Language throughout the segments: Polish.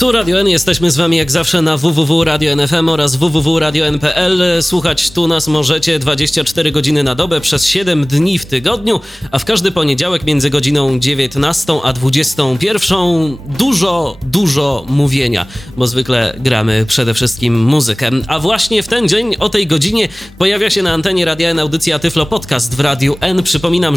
Tu Radio N, jesteśmy z wami jak zawsze na www.radio.nfm oraz www.radio.npl. Słuchać tu nas możecie 24 godziny na dobę przez 7 dni w tygodniu, a w każdy poniedziałek między godziną 19 a 21 dużo, dużo mówienia, bo zwykle gramy przede wszystkim muzykę. A właśnie w ten dzień o tej godzinie pojawia się na antenie Radia N audycja Tyflo Podcast w Radiu N. Przypominam,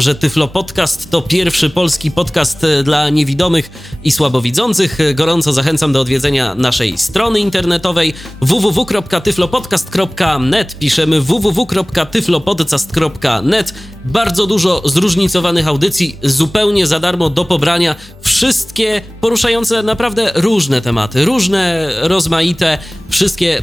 że Tyflo Podcast to pierwszy polski podcast dla niewidomych i słabowidzących. Gorąco zachęcam do odwiedzenia naszej strony internetowej www.tyflopodcast.net. Piszemy www.tyflopodcast.net. Bardzo dużo zróżnicowanych audycji zupełnie za darmo do pobrania. Wszystkie poruszające naprawdę różne tematy, różne, rozmaite, wszystkie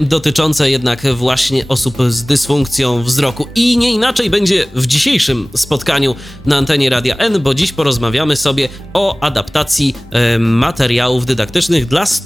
dotyczące jednak właśnie osób z dysfunkcją wzroku. I nie inaczej będzie w dzisiejszym spotkaniu na antenie Radia N, bo dziś porozmawiamy sobie o adaptacji e, materiałów dydaktycznych dla studentów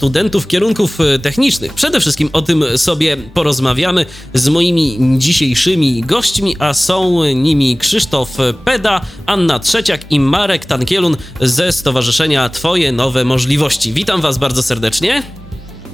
kierunków e, technicznych. Przede wszystkim o tym sobie porozmawiamy z moimi dzisiejszymi gośćmi, a są nimi Krzysztof Peda, Anna Trzeciak i Marek Tankielun ze Stowarzyszenia Twoje Nowe Możliwości. Witam Was bardzo serdecznie.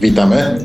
Witamy.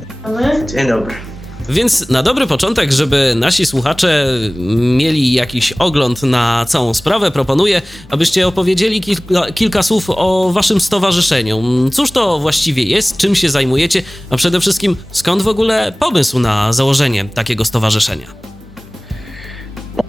Dzień dobry. Więc na dobry początek, żeby nasi słuchacze mieli jakiś ogląd na całą sprawę, proponuję, abyście opowiedzieli kilka, kilka, słów o waszym stowarzyszeniu. Cóż to właściwie jest, czym się zajmujecie, a przede wszystkim skąd w ogóle pomysł na założenie takiego stowarzyszenia?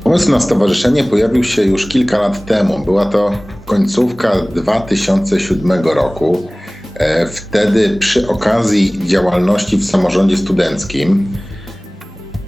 Pomysł na stowarzyszenie pojawił się już kilka lat temu. Była to końcówka 2007 roku. E, wtedy przy okazji działalności w samorządzie studenckim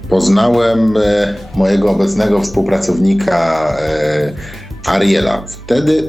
poznałem e, mojego obecnego współpracownika e, Ariela. Wtedy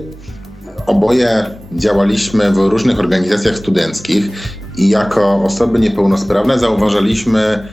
oboje działaliśmy w różnych organizacjach studenckich i jako osoby niepełnosprawne zauważaliśmy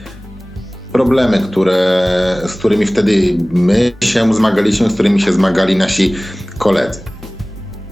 problemy, które, z którymi wtedy my się zmagaliśmy, z którymi się zmagali nasi koledzy.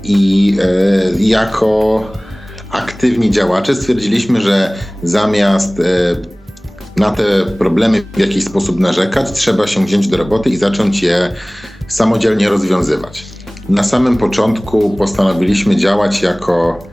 I e, jako aktywni działacze stwierdziliśmy, że zamiast e, na te problemy w jakiś sposób narzekać, trzeba się wziąć do roboty i zacząć je samodzielnie rozwiązywać. Na samym początku postanowiliśmy działać jako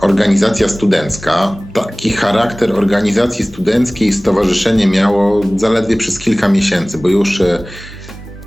organizacja studencka. Taki charakter organizacji studenckiej stowarzyszenie miało zaledwie przez kilka miesięcy, bo już e,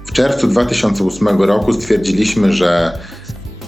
w czerwcu 2008 roku stwierdziliśmy, że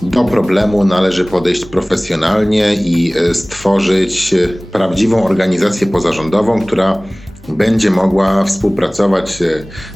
do problemu należy podejść profesjonalnie i e, stworzyć e, prawdziwą organizację pozarządową, która będzie mogła współpracować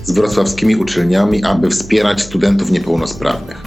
z wrocławskimi uczelniami, aby wspierać studentów niepełnosprawnych.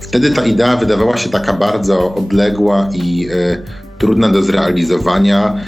Wtedy ta idea wydawała się taka bardzo odległa i trudna do zrealizowania.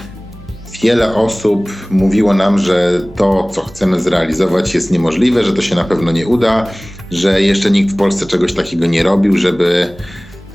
Wiele osób mówiło nam, że to, co chcemy zrealizować, jest niemożliwe, że to się na pewno nie uda, że jeszcze nikt w Polsce czegoś takiego nie robił, żeby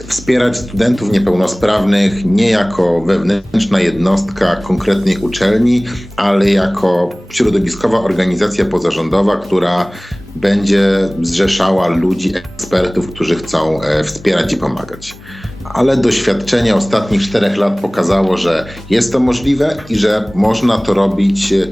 wspierać studentów niepełnosprawnych nie jako wewnętrzna jednostka konkretnej uczelni, ale jako środowiskowa organizacja pozarządowa, która będzie zrzeszała ludzi, ekspertów, którzy chcą e, wspierać i pomagać. Ale doświadczenie ostatnich czterech lat pokazało, że jest to możliwe i że można to robić e,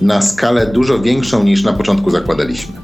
na skalę dużo większą niż na początku zakładaliśmy.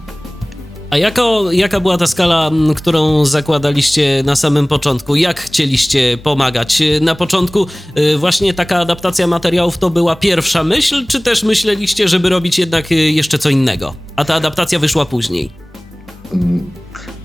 A jako, jaka była ta skala, którą zakładaliście na samym początku? Jak chcieliście pomagać? Na początku y, właśnie taka adaptacja materiałów to była pierwsza myśl, czy też myśleliście, żeby robić jednak y, jeszcze co innego? A ta adaptacja wyszła później.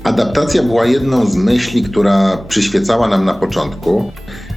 Adaptacja była jedną z myśli, która przyświecała nam na początku.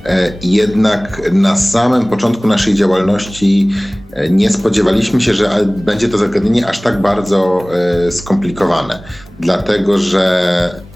E, jednak na samym początku naszej działalności e, nie spodziewaliśmy się, że będzie to zagadnienie aż tak bardzo e, skomplikowane, dlatego że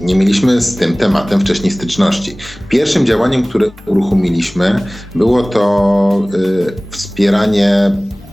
nie mieliśmy z tym tematem wcześniej styczności. Pierwszym działaniem, które uruchomiliśmy, było to wspieranie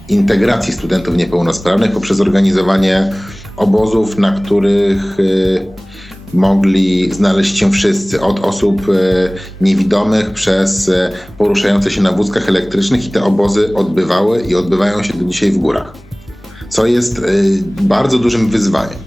integracji studentów niepełnosprawnych poprzez organizowanie obozów, na których mogli znaleźć się wszyscy, od osób e, niewidomych przez e, poruszające się na wózkach elektrycznych i te obozy odbywały i odbywają się do dzisiaj w górach. co jest bardzo dużym wyzwaniem.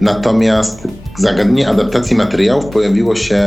Natomiast zagadnienie adaptacji materiałów pojawiło się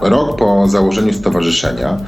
rok po założeniu stowarzyszenia.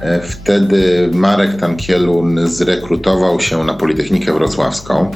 E, wtedy Marek Tankielun zrekrutował się na Politechnikę Wrocławską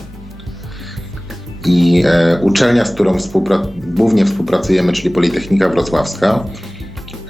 i e, uczelnia, z którą współpra głównie współpracujemy, czyli Politechnika Wrocławska,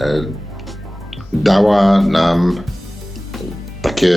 e, dała nam takie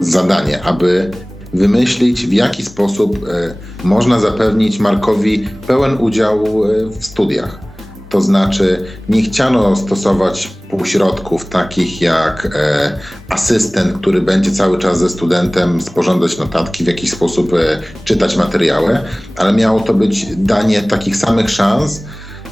zadanie, aby wymyślić, w jaki sposób e, można zapewnić Markowi pełen udział e, w studiach. To znaczy, nie chciano stosować półśrodków takich jak e, asystent, który będzie cały czas ze studentem sporządzać notatki, w jakiś sposób e, czytać materiały, ale miało to być danie takich samych szans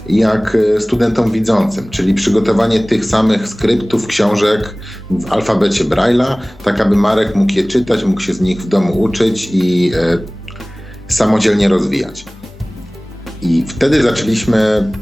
jak e, studentom widzącym, czyli przygotowanie tych samych skryptów, książek w alfabecie Braille'a, tak aby Marek mógł je czytać, mógł się z nich w domu uczyć i e, samodzielnie rozwijać. I wtedy zaczęliśmy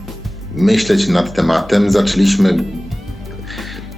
myśleć nad tematem, zaczęliśmy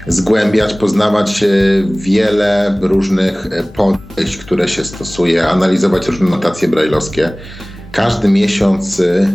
zgłębiać, poznawać e, wiele różnych e, podejść, które się stosuje, analizować różne notacje brajlowskie. Każdy miesiąc e,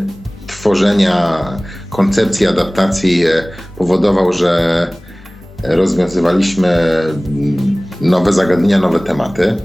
tworzenia koncepcji adaptacji powodował, że rozwiązywaliśmy mm, nowe zagadnienia, nowe tematy.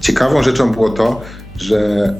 Ciekawą rzeczą było to, że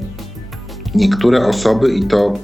niektóre osoby, i to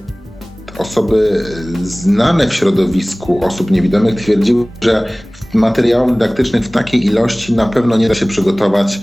osoby znane w środowisku osób niewidomych, twierdziły, że materiałów dydaktycznych w takiej ilości na pewno nie da się przygotować,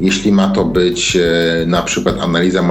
jeśli ma to być e, na przykład analiza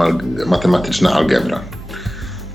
matematyczna algebra.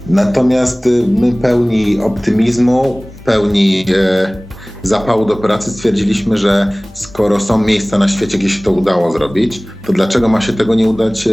Natomiast y, my pełni optymizmu, pełni e, zapału do pracy stwierdziliśmy, że skoro są miejsca na świecie, gdzie się to udało zrobić, to dlaczego ma się tego nie udać e,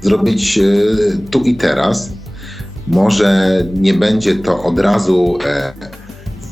zrobić tu i teraz? Może nie będzie to od razu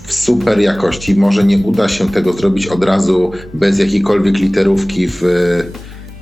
w super jakości. Może nie uda się tego zrobić od razu bez jakiejkolwiek literówki w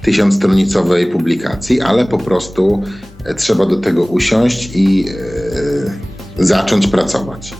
tysiącstronicowej publikacji, ale po prostu e, trzeba do tego usiąść i e, zacząć pracować.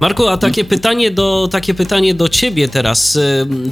Marku, a takie pytanie, do, takie pytanie do ciebie teraz.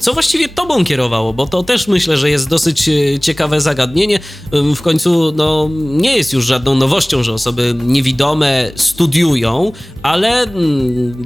Co właściwie tobą kierowało? Bo to też myślę, że jest dosyć e, ciekawe zagadnienie. W końcu no, nie jest już żadną nowością, że osoby niewidome studiują, ale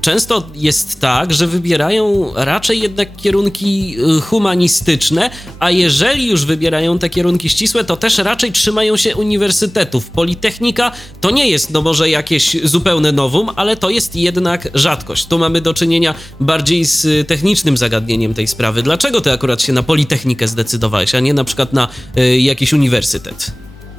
często jest tak, że wybierają raczej jednak kierunki humanistyczne, a jeżeli już wybierają te kierunki ścisłe, to też raczej trzymają się uniwersytetów. Politechnika to nie jest no może jakieś zupełne nowum, ale to jest jednak rzadkość. Tu mamy do czynienia bardziej z technicznym zagadnieniem tej sprawy. Dlaczego ty akurat się na Politechnikę zdecydowałeś, a nie na przykład na y, jakiś uniwersytet?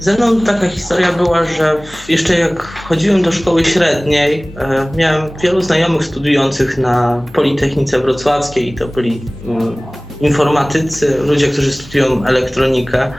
Ze mną taka historia była, że jeszcze jak chodziłem do szkoły średniej, e, miałem wielu znajomych studiujących na Politechnice Wrocławskiej i to byli mm, informatycy, ludzie, którzy studiują elektronikę.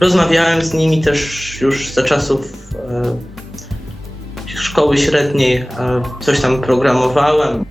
Rozmawiałem z nimi też już za czasów e, szkoły średniej e, coś tam programowałem,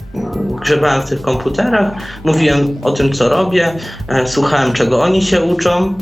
grzebałem w tych komputerach, mówiłem o tym, co robię, e, słuchałem, czego oni się uczą.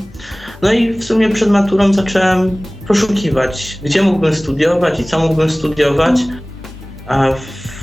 No i w sumie przed maturą zacząłem poszukiwać, gdzie mógłbym studiować i co mógłbym studiować.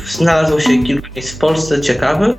Znalazło się kilka miejsc w Polsce ciekawych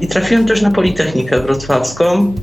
i trafiłem też na Politechnikę Wrocławską.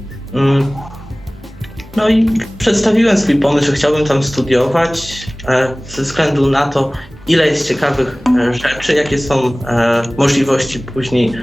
No i przedstawiłem swój pomysł, że chciałbym tam studiować e, ze względu na to, ile jest ciekawych e, rzeczy, jakie są e, możliwości później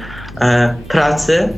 pracy.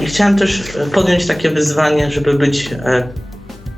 I chciałem też podjąć takie wyzwanie, żeby być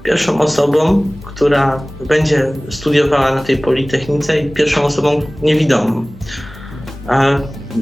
pierwszą osobą, która będzie studiowała na tej Politechnice i pierwszą osobą niewidomą.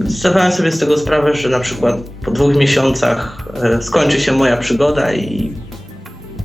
Zdawałem sobie z tego sprawę, że na przykład po dwóch miesiącach skończy się moja przygoda i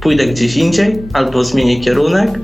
pójdę gdzieś indziej albo zmienię kierunek.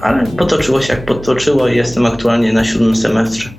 Ale potoczyło się jak potoczyło i jestem aktualnie na siódmym semestrze.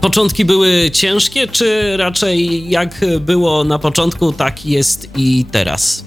Początki były ciężkie, czy raczej jak było na początku, tak jest i teraz?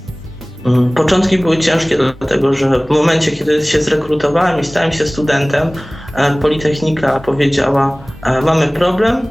Mm, początki były ciężkie, dlatego że w momencie, kiedy się zrekrutowałem i stałem się studentem, e, Politechnika powiedziała: e, Mamy problem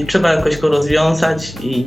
i trzeba jakoś go rozwiązać, i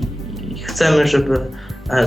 chcemy, żeby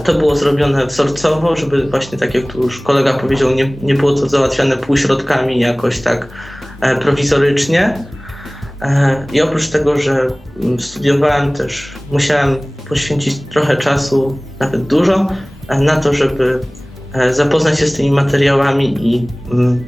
to było zrobione wzorcowo, żeby właśnie tak jak tu już kolega powiedział, nie, nie było to załatwiane półśrodkami jakoś tak e, prowizorycznie. I oprócz tego, że mm, studiowałem też, musiałem poświęcić trochę czasu, nawet dużo, na to, żeby zapoznać się z tymi materiałami i mm,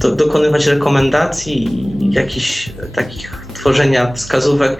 do, dokonywać rekomendacji i jakichś takich tworzenia wskazówek,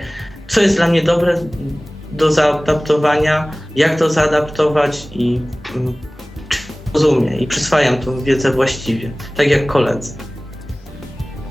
co jest dla mnie dobre do zaadaptowania, jak to zaadaptować i mm, rozumiem i przyswajam tą wiedzę właściwie, tak jak koledzy.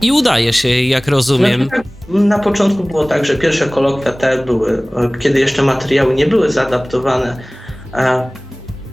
I udaje się, jak rozumiem. Na, na początku było tak, że pierwsze kolokwia te były, kiedy jeszcze materiały nie były zaadaptowane,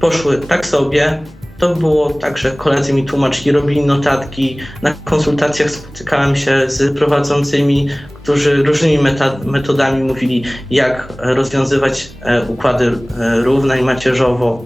poszły tak sobie, to było tak, że koledzy mi tłumaczyli, robili notatki. Na konsultacjach spotykałem się z prowadzącymi, którzy różnymi metodami mówili, jak rozwiązywać e, układy e, równań macierzowo,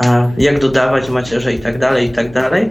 e, jak dodawać macierze i tak dalej, i tak dalej.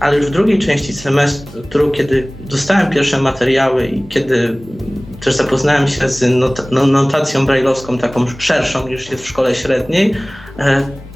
Ale już w drugiej części semestru, kiedy dostałem pierwsze materiały i kiedy też zapoznałem się z not no, notacją brajlowską, taką szerszą niż jest w szkole średniej,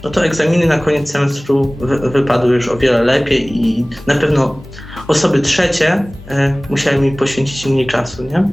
no to egzaminy na koniec semestru wy wypadły już o wiele lepiej i na pewno osoby trzecie e, musiały mi poświęcić mniej czasu, nie?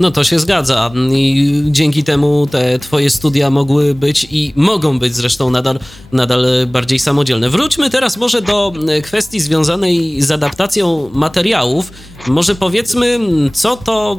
No to się zgadza i dzięki temu te twoje studia mogły być i mogą być zresztą nadal, nadal bardziej samodzielne. Wróćmy teraz może do kwestii związanej z adaptacją materiałów. Może powiedzmy, co to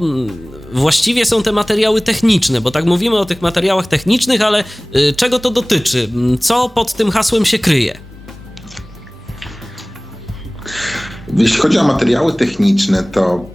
właściwie są te materiały techniczne, bo tak mówimy o tych materiałach technicznych, ale y, czego to dotyczy? Co pod tym hasłem się kryje? Jeśli chodzi o materiały techniczne, to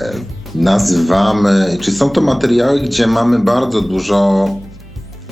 e, nazywamy, czy są to materiały, gdzie mamy bardzo dużo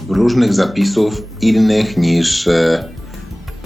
różnych zapisów innych niż e,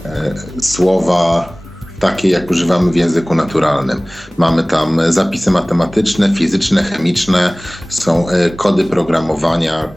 e, słowa takie, jak używamy w języku naturalnym. Mamy tam zapisy matematyczne, fizyczne, chemiczne, są kody programowania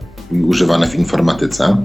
używane w informatyce.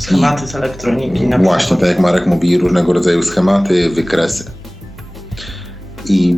Schematy z elektroniki. Na Właśnie, tak jak Marek mówi, różnego rodzaju schematy, wykresy. I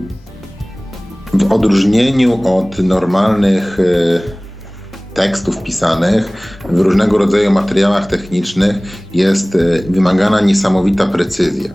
w odróżnieniu od normalnych e, tekstów pisanych w różnego rodzaju materiałach technicznych jest e, wymagana niesamowita precyzja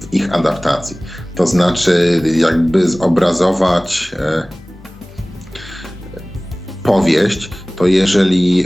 w ich adaptacji. To znaczy, jakby zobrazować e, powieść, to jeżeli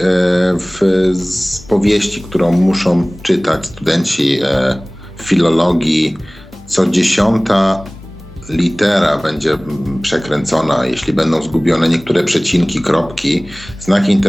w z powieści, którą muszą czytać studenci filologii, co dziesiąta litera będzie przekręcona, jeśli będą zgubione niektóre przecinki, kropki, znaki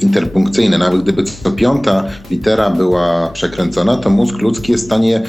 interpunkcyjne, nawet gdyby co piąta litera była przekręcona, to mózg ludzki jest w stanie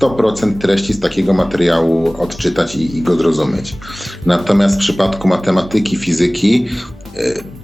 100% treści z takiego materiału odczytać i, i, go zrozumieć. Natomiast w przypadku matematyki, fizyki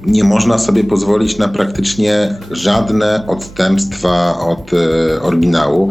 nie można sobie pozwolić na praktycznie żadne odstępstwa od y, oryginału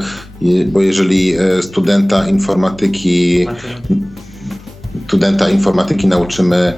bo jeżeli e, studenta informatyki, studenta informatyki nauczymy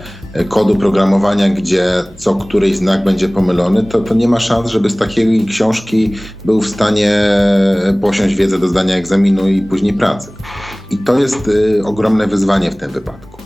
kodu programowania, gdzie co któryś znak będzie pomylony, to, to nie ma szans, żeby z takiej książki był w stanie posiąść wiedzę do zdania egzaminu i później pracy. I to jest ogromne wyzwanie w tym wypadku.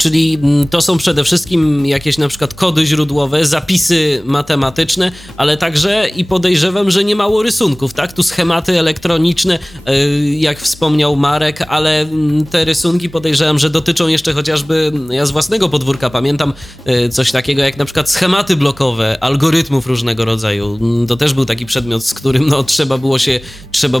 Czyli mm, to są przede wszystkim jakieś na przykład kody źródłowe, zapisy matematyczne, ale także i podejrzewam, że nie mało rysunków, tak? Tu schematy elektroniczne, y, jak wspomniał Marek, ale mm, te rysunki podejrzewam, że dotyczą jeszcze chociażby, ja z własnego podwórka pamiętam y, coś takiego jak na przykład schematy blokowe, algorytmów różnego rodzaju. Mm, to też był taki przedmiot, z którym no, trzeba, było się, trzeba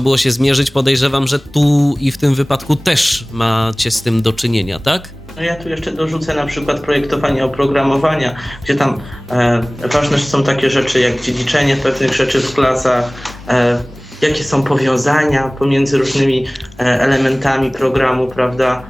było się zmierzyć. Podejrzewam, że tu i w tym wypadku też macie z tym do czynienia, tak? No ja tu jeszcze dorzucę na przykład projektowanie oprogramowania, gdzie tam e, ważne są takie rzeczy jak dziedziczenie pewnych rzeczy w klasach, e, jakie są powiązania pomiędzy różnymi e, elementami programu, prawda?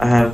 E,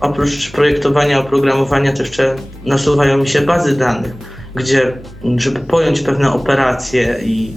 oprócz projektowania oprogramowania też jeszcze nasuwają mi się bazy danych, gdzie żeby pojąć pewne operacje i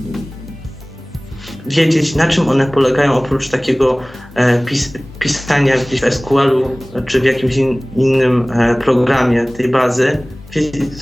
wiedzieć, na czym one polegają, oprócz takiego e, pis pisania gdzieś w SQL-u czy w jakimś in innym e, programie tej bazy,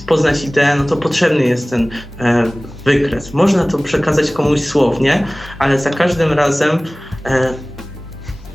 poznać ideę, no to potrzebny jest ten e, wykres. Można to przekazać komuś słownie, ale za każdym razem e,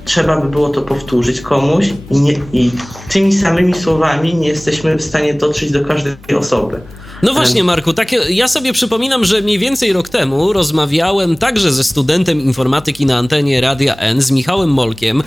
trzeba by było to powtórzyć komuś i, nie, i tymi samymi słowami nie jesteśmy w stanie dotrzeć do każdej osoby. No właśnie, Marku, tak, ja sobie przypominam, że mniej więcej rok temu rozmawiałem także ze studentem informatyki na antenie Radia N, z Michałem Molkiem,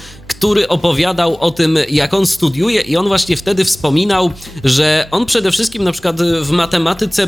który opowiadał o tym, jak on studiuje, i on właśnie wtedy wspominał, że on przede wszystkim na przykład w matematyce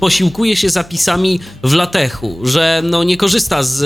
posiłkuje się zapisami w latechu, że no nie korzysta z,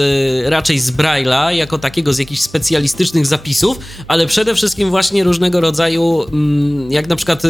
raczej z Braille'a jako takiego z jakichś specjalistycznych zapisów, ale przede wszystkim właśnie różnego rodzaju, mm, jak na przykład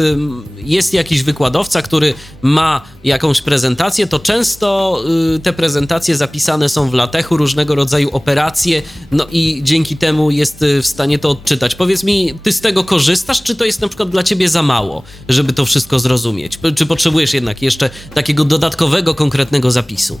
jest jakiś wykładowca, który ma jakąś prezentację, to często y, te prezentacje zapisane są w latechu, różnego rodzaju operacje, no i dzięki temu jest y, w stanie to odczytać. Powiedz mi, ty z tego korzystasz, czy to jest na przykład dla ciebie za mało, żeby to wszystko zrozumieć? Czy potrzebujesz jednak jeszcze takiego dodatkowego, konkretnego zapisu?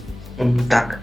Tak.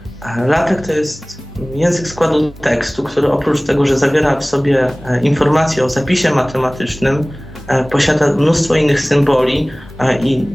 LaTeX to jest język składu tekstu, który oprócz tego, że zawiera w sobie e, informacje o zapisie matematycznym, e, posiada mnóstwo innych symboli e, i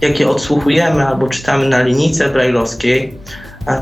jakie odsłuchujemy albo czytamy na linijce brajlowskiej,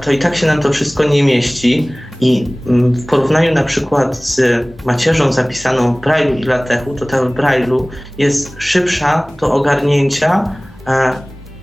to i tak się nam to wszystko nie mieści. I mm, w porównaniu na przykład z macierzą zapisaną w Braille'u i Latechu, to ta w Braille'u jest szybsza do ogarnięcia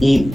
i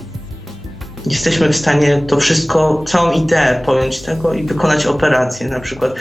jesteśmy w stanie to wszystko, całą ideę pojąć tego i wykonać operację. Na przykład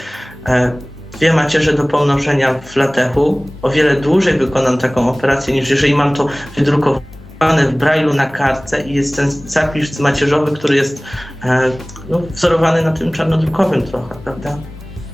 e, dwie macierze do pomnożenia w latechu, o wiele dłużej wykonam taką operację niż jeżeli mam to wydrukowane w brailu na kartce i jest ten zapis macierzowy, który jest e, no, wzorowany na tym czarnodrukowym trochę, prawda?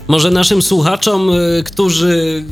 Może naszym słuchaczom, y, którzy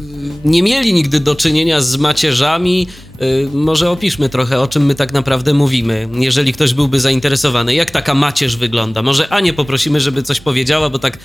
nie mieli nigdy do czynienia z macierzami, y, może opiszmy trochę, o czym my tak naprawdę mówimy, jeżeli ktoś byłby zainteresowany. Jak taka macierz wygląda? Może Anię poprosimy, żeby coś powiedziała, bo tak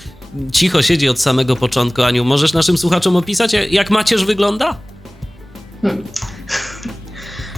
cicho siedzi od samego początku. Aniu, możesz naszym słuchaczom opisać, jak macierz wygląda? Hmm.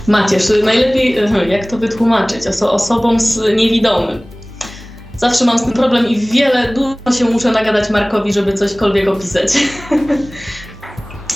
Macierz, najlepiej jak to wytłumaczyć oso osobom z niewidomym zawsze mam z tym problem i wiele, dużo się muszę nagadać Markowi, żeby cośkolwiek opisać.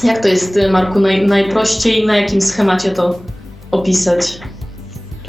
Jak to jest, Marku, naj, najprościej, na jakim schemacie to opisać?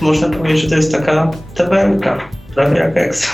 Można powiedzieć, że to jest taka tabelka, prawie jak Excel.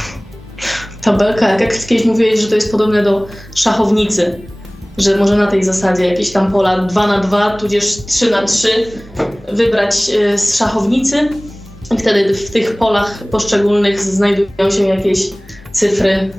Tabelka, jak Excel kiedyś mówiłeś, że to jest podobne do szachownicy, że może na tej zasadzie jakieś tam pola 2 na 2 tudzież 3 na 3 wybrać y, z szachownicy i wtedy w tych polach poszczególnych znajdują się jakieś cyfry.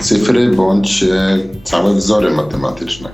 Cyfry bądź e, całe wzory matematyczne,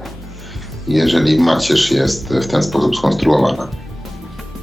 jeżeli macierz jest w ten sposób skonstruowana.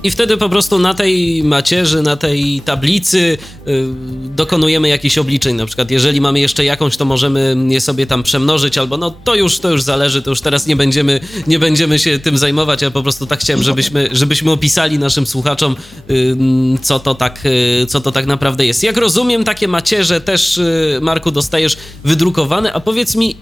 I wtedy po prostu na tej macierzy, na tej tablicy yy, dokonujemy jakichś obliczeń. Na przykład, jeżeli mamy jeszcze jakąś, to możemy je sobie tam przemnożyć, albo no to już, to już zależy, to już teraz nie będziemy, nie będziemy się tym zajmować. Ja po prostu tak chciałem, żebyśmy, żebyśmy opisali naszym słuchaczom, yy, co, to tak, yy, co to tak naprawdę jest. Jak rozumiem, takie macierze też, y, Marku, dostajesz wydrukowane, a powiedz mi,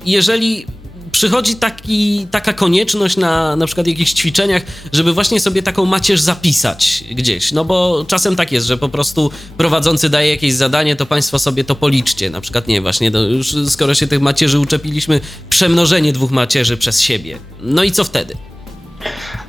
jeżeli przychodzi taki, taka konieczność na na przykład jakichś ćwiczeniach, żeby właśnie sobie taką macierz zapisać gdzieś. No bo czasem tak jest, że po prostu prowadzący daje jakieś zadanie, to państwo sobie to policzcie. Na przykład, nie, właśnie, no już skoro się tych macierzy uczepiliśmy, przemnożenie dwóch macierzy przez siebie. No i co wtedy?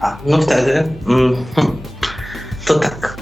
A, no wtedy mm, to tak.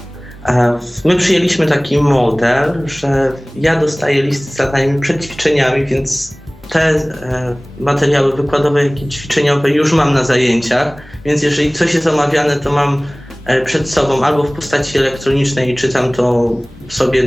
E, my przyjęliśmy taki model, że ja dostaję listy z zadaniami przed ćwiczeniami, więc te e, materiały wykładowe, jak i ćwiczeniowe już mam na zajęciach, więc jeżeli coś jest omawiane, to mam e, przed sobą albo w postaci elektronicznej i czytam to sobie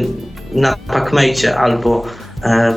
na PackMate albo e,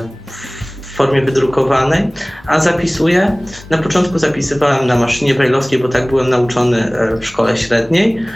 w formie wydrukowanej, a zapisuję. Na początku zapisywałem na maszynie brajlowskiej, bo tak byłem nauczony w szkole średniej,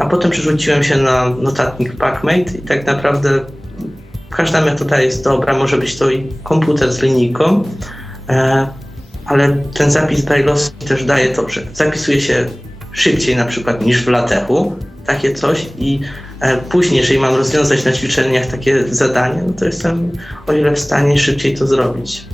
a potem przerzuciłem się na notatnik PackMate i tak naprawdę każda metoda jest dobra, może być to i komputer z linijką, e, ale ten zapis brailleowski też daje to, że zapisuje się szybciej na przykład niż w latechu, takie coś i e, później, jeżeli mam rozwiązać na ćwiczeniach takie zadanie, no to jestem o ile w stanie szybciej to zrobić.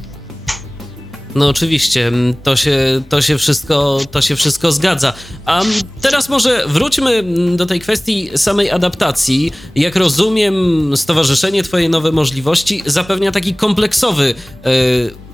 No oczywiście, to się, to, się wszystko, to się wszystko zgadza. A teraz może wróćmy do tej kwestii samej adaptacji. Jak rozumiem, Stowarzyszenie Twoje Nowe Możliwości zapewnia taki kompleksowy yy,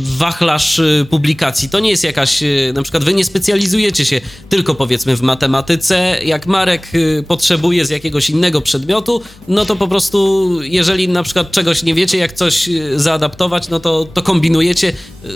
wachlarz y, publikacji. To nie jest jakaś, y, na przykład wy nie specjalizujecie się tylko powiedzmy w matematyce. Jak Marek y, potrzebuje z jakiegoś innego przedmiotu, no to po prostu, jeżeli na przykład czegoś nie wiecie, jak coś zaadaptować, no to, to kombinujecie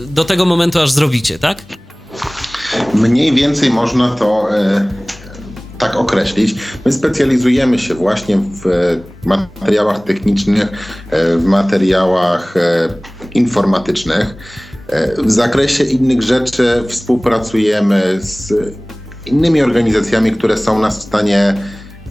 do tego momentu, aż zrobicie, tak? Mniej więcej można to e, tak określić. My specjalizujemy się właśnie w materiałach technicznych, e, w materiałach e, informatycznych. E, w zakresie innych rzeczy współpracujemy z innymi organizacjami, które są nas w stanie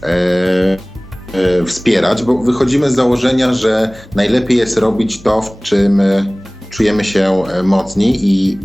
e, wspierać, bo wychodzimy z założenia, że najlepiej jest robić to, w czym czujemy się mocni i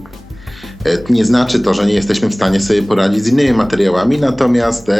nie znaczy to, że nie jesteśmy w stanie sobie poradzić z innymi materiałami, natomiast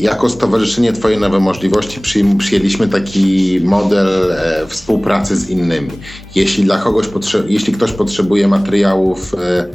jako Stowarzyszenie Twoje Nowe Możliwości przyjęliśmy taki model e, współpracy z innymi. Jeśli dla kogoś jeśli ktoś potrzebuje materiałów e,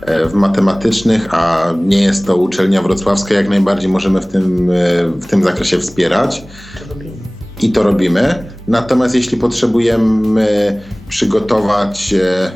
e, w matematycznych, a nie jest to uczelnia wrocławska, jak najbardziej możemy w tym, e, w tym zakresie wspierać. I to robimy. Natomiast jeśli potrzebujemy przygotować e,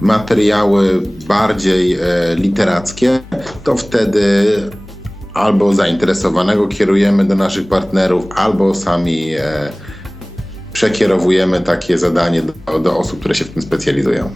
materiały bardziej e, literackie, to wtedy albo zainteresowanego kierujemy do naszych partnerów, albo sami e, przekierowujemy takie zadanie do, do osób, które się w tym specjalizują.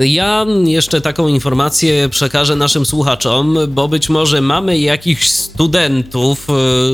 Ja jeszcze taką informację przekażę naszym słuchaczom, bo być może mamy jakichś studentów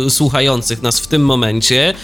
y, słuchających nas w tym momencie, y,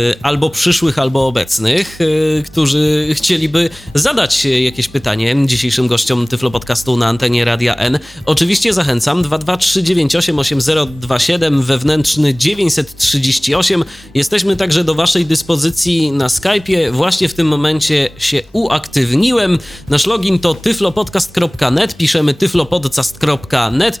albo przyszłych, albo obecnych, y, którzy chcieliby zadać jakieś pytanie dzisiejszym gościom Tyflo Podcastu na antenie Radia N. Oczywiście zachęcam 223988027 wewnętrzny 938. Jesteśmy także do Waszej dyspozycji na Skype'ie. Właśnie w tym momencie się uaktywniłem. Nasz to tyflopodcast.net, piszemy tyflopodcast.net.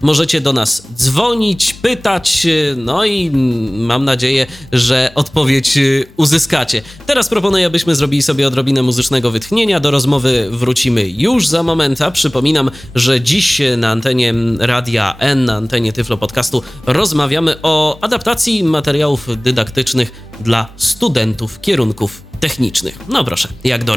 Możecie do nas dzwonić, pytać, no i mam nadzieję, że odpowiedź uzyskacie. Teraz proponuję, abyśmy zrobili sobie odrobinę muzycznego wytchnienia. Do rozmowy wrócimy już za moment, a przypominam, że dziś na antenie Radia N, na antenie Tyflo Podcastu rozmawiamy o adaptacji materiałów dydaktycznych dla studentów kierunków technicznych. No proszę, jak do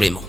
Rymu.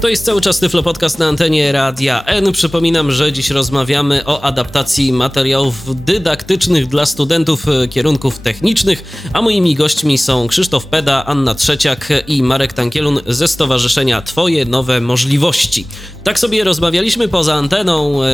To jest cały czas Tyflo Podcast na antenie Radia N. Przypominam, że dziś rozmawiamy o adaptacji materiałów dydaktycznych dla studentów e, kierunków technicznych, a moimi gośćmi są Krzysztof Peda, Anna Trzeciak i Marek Tankielun ze Stowarzyszenia Twoje Nowe Możliwości. Tak sobie rozmawialiśmy poza anteną e,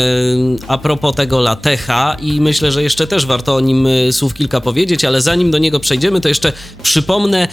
a propos tego latecha i myślę, że jeszcze też warto o nim e, słów kilka powiedzieć, ale zanim do niego przejdziemy, to jeszcze przypomnę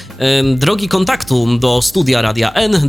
drogi kontaktu do studia Radia N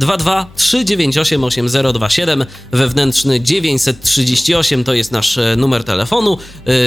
223988027 wewnętrzny 938 to jest nasz e, numer telefonu,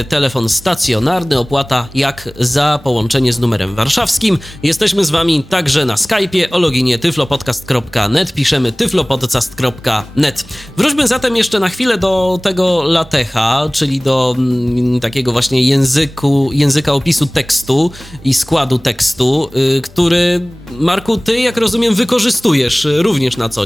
telefon stacjonarny, opłata jak za połączenie z numerem warszawskim. Jesteśmy z wami także na Skype'ie o loginie tyflopodcast.net, piszemy tyflopodcast.net. Wróćmy zatem jeszcze na chwilę do tego latecha, czyli do mm, takiego właśnie języku, języka opisu tekstu i składu tekstu, y, który Marku, ty jak rozumiem wykorzystujesz również na co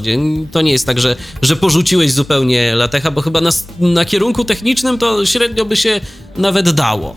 dzień. To nie jest tak, że, że porzuciłeś zupełnie latecha, bo chyba na, na kierunku technicznym to średnio by się nawet dało.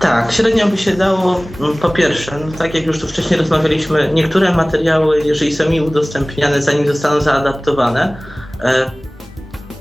Tak, średnio by się dało, mm, po pierwsze, no tak jak już tu wcześniej rozmawialiśmy, niektóre materiały, jeżeli są mi udostępniane, zanim zostaną zaadaptowane, E,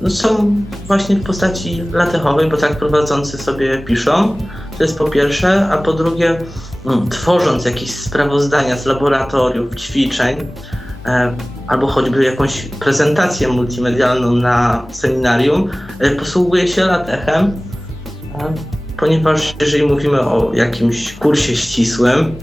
no, są właśnie w postaci latechowej, bo tak prowadzący sobie piszą. To jest po pierwsze, a po drugie, no, tworząc jakieś sprawozdania z laboratoriów, ćwiczeń, albo choćby jakąś prezentację multimedialną na seminarium, e, posługuje się latechem, ponieważ jeżeli mówimy o jakimś kursie ścisłym,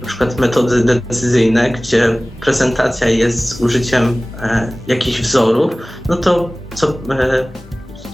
na przykład metody decyzyjne, gdzie prezentacja jest z użyciem e, jakichś wzorów, no to co, e,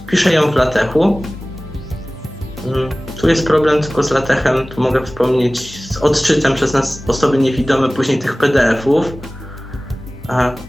piszę ją w latechu. Mm, tu jest problem tylko z latechem, tu mogę wspomnieć z odczytem przez nas osoby niewidome później tych PDF-ów, e,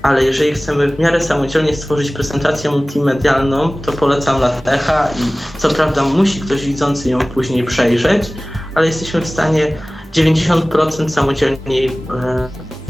ale jeżeli chcemy w miarę samodzielnie stworzyć prezentację multimedialną, to polecam latecha i co prawda musi ktoś widzący ją później przejrzeć, ale jesteśmy w stanie 90% samodzielnie e,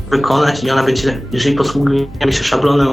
wykonać i ona będzie, jeżeli posługujemy się szablonem,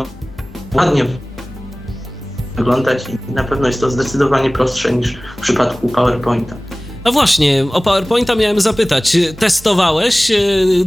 ładnie wyglądać i na pewno jest to zdecydowanie prostsze niż w przypadku PowerPointa. No właśnie, o PowerPointa miałem zapytać. Testowałeś e,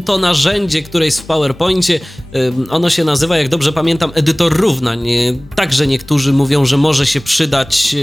to narzędzie, które jest w PowerPoincie? E, ono się nazywa, jak dobrze pamiętam, edytor równań. Także niektórzy mówią, że może się przydać e,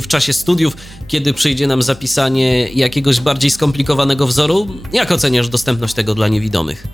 w czasie studiów, kiedy przyjdzie nam zapisanie jakiegoś bardziej skomplikowanego wzoru. Jak oceniasz dostępność tego dla niewidomych?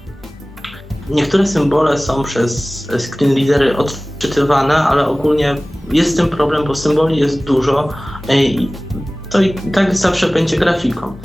Niektóre symbole są przez screenreadery odczytywane, ale ogólnie jest z tym problem, bo symboli jest dużo to i tak zawsze będzie grafiką.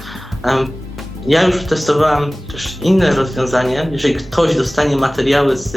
Ja już testowałem też inne rozwiązanie. Jeżeli ktoś dostanie materiały z,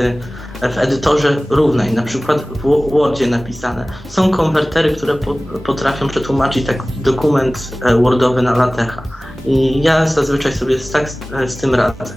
w edytorze równej, na przykład w Wordzie napisane, są konwertery, które potrafią przetłumaczyć taki dokument e, Wordowy na latecha. I ja zazwyczaj sobie tak z, z tym radzę.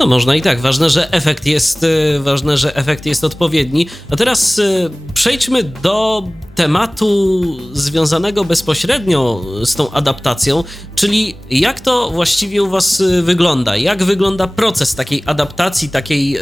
No można i tak. Ważne, że efekt jest, y, ważne, że efekt jest odpowiedni. A teraz y, przejdźmy do tematu związanego bezpośrednio z tą adaptacją, czyli jak to właściwie u Was y, wygląda? Jak wygląda proces takiej adaptacji, takiej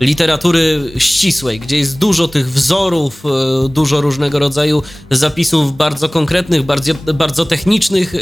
literatury ścisłej, gdzie jest dużo tych wzorów, dużo różnego rodzaju zapisów bardzo konkretnych, bardzo, bardzo technicznych.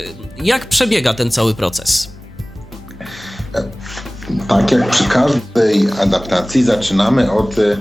Jak przebiega ten cały proces? Tak jak przy każdej adaptacji, zaczynamy od y,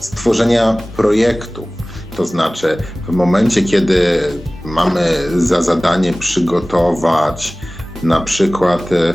stworzenia projektu. To znaczy, w momencie, kiedy mamy za zadanie przygotować na przykład y,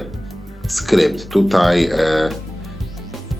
skrypt, tutaj y,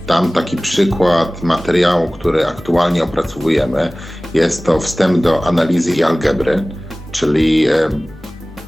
dam taki przykład materiału, który aktualnie opracowujemy. Jest to wstęp do analizy i algebry, czyli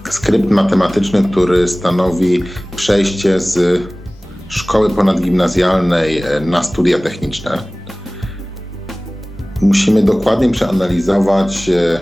skrypt matematyczny, który stanowi przejście z szkoły ponadgimnazjalnej e, na studia techniczne. Musimy dokładnie przeanalizować e,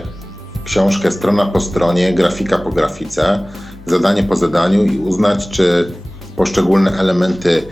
książkę strona po stronie, grafika po grafice, zadanie po zadaniu i uznać, czy poszczególne elementy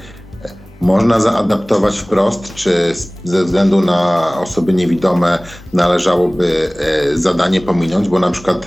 e, można zaadaptować wprost, czy ze względu na osoby niewidome należałoby zadanie pominąć, bo na przykład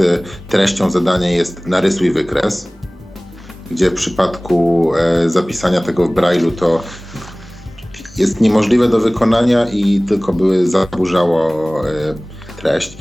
treścią zadania jest narysuj wykres, gdzie w przypadku e, zapisania tego w Braille'u to jest niemożliwe do wykonania i tylko by zaburzało e, treść.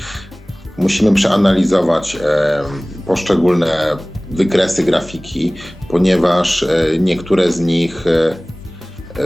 Musimy przeanalizować e, poszczególne wykresy grafiki, ponieważ niektóre z nich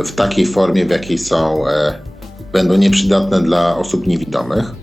w takiej formie, w jakiej są, będą nieprzydatne dla osób niewidomych.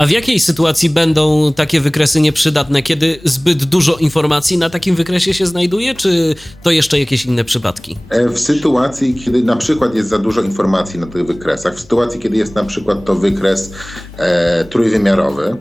A w jakiej sytuacji będą takie wykresy nieprzydatne? Kiedy zbyt dużo informacji na takim wykresie się znajduje, czy to jeszcze jakieś inne przypadki? E, w sytuacji, kiedy na przykład jest za dużo informacji na tych wykresach, w sytuacji, kiedy jest na przykład to wykres e, trójwymiarowy,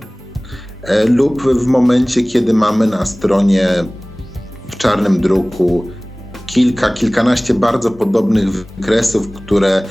e, lub w momencie, kiedy mamy na stronie w czarnym druku kilka, kilkanaście bardzo podobnych wykresów, które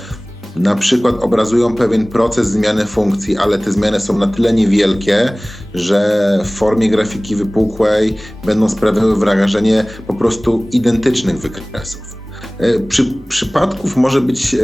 na przykład obrazują pewien proces zmiany funkcji, ale te zmiany są na tyle niewielkie, że w formie grafiki wypukłej będą sprawiały wrażenie po prostu identycznych wykresów. E, przy, przypadków może być e,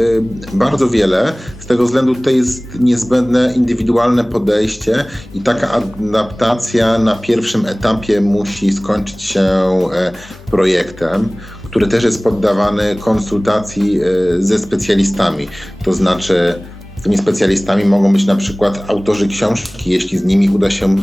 bardzo wiele, z tego względu tutaj jest niezbędne indywidualne podejście i taka adaptacja na pierwszym etapie musi skończyć się e, projektem który też jest poddawany konsultacji e, ze specjalistami. To znaczy, tymi specjalistami mogą być na przykład autorzy książki, jeśli z nimi uda się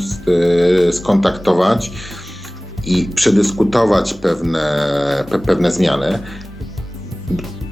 e, skontaktować i przedyskutować pewne, pewne zmiany.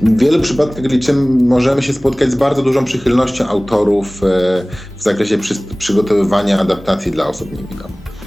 W wielu przypadkach liczymy, możemy się spotkać z bardzo dużą przychylnością autorów e, w zakresie przygotowywania adaptacji dla osób niewidomych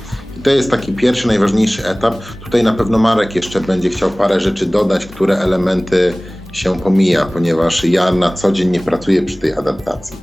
to jest taki pierwszy, najważniejszy etap. Tutaj na pewno Marek jeszcze będzie chciał parę rzeczy dodać, które elementy się pomija, ponieważ ja na co dzień nie pracuję przy tej adaptacji.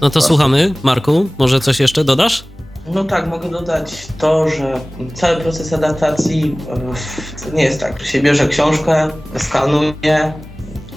No to słuchamy. Marku, może coś jeszcze dodasz? No tak, mogę dodać to, że cały proces adaptacji to nie jest tak, że się bierze książkę, skanuje,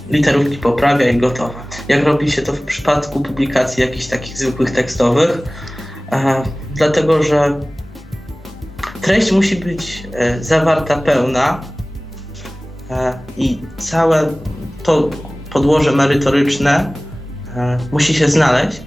literówki poprawia i gotowe. Jak robi się to w przypadku publikacji jakichś takich zwykłych tekstowych, e, dlatego że treść musi być e, zawarta pełna e, i całe to podłoże merytoryczne e, musi się znaleźć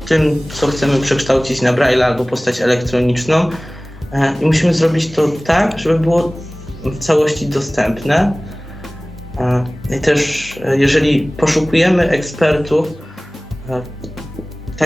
w tym, co chcemy przekształcić na Braille albo postać elektroniczną. I musimy zrobić to tak, żeby było w całości dostępne. I też, jeżeli poszukujemy ekspertów,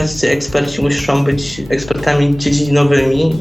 tacy eksperci muszą być ekspertami dziedzinowymi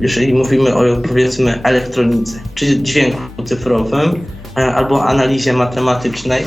jeżeli mówimy o powiedzmy elektronice, czy dźwięku cyfrowym, e, albo analizie matematycznej,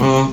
mm,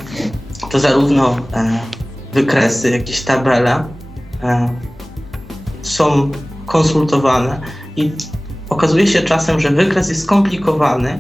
to zarówno e, wykresy, jakieś tabele e, są konsultowane i okazuje się czasem, że wykres jest skomplikowany,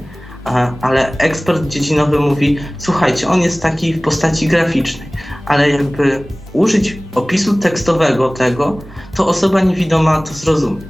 ale ekspert dziedzinowy mówi, słuchajcie, on jest taki w postaci graficznej, ale jakby użyć opisu tekstowego tego, to osoba niewidoma to zrozumie.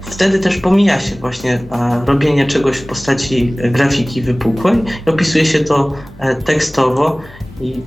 Wtedy też pomija się właśnie robienie czegoś w postaci grafiki wypukłej i opisuje się to e, tekstowo i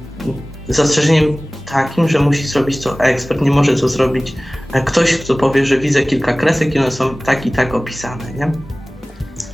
zastrzeżeniem takim, że musi zrobić to ekspert, nie może to zrobić e, ktoś, kto powie, że widzę kilka kresek i one są tak i tak opisane, nie?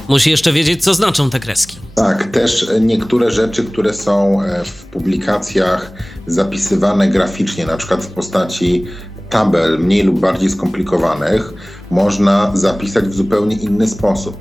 Musi jeszcze wiedzieć, co znaczą te kreski. Tak, też niektóre rzeczy, które są e, w publikacjach zapisywane graficznie, na przykład w postaci tabel mniej lub bardziej skomplikowanych, można zapisać w zupełnie inny sposób.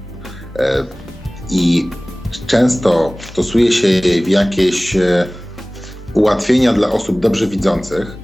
E, I często stosuje się je w jakieś ułatwienia dla osób dobrze widzących,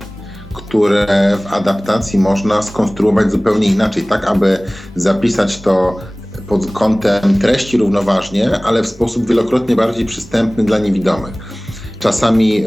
które w adaptacji można skonstruować zupełnie inaczej, tak aby zapisać to pod kątem treści równoważnie, ale w sposób wielokrotnie bardziej przystępny dla niewidomych. Czasami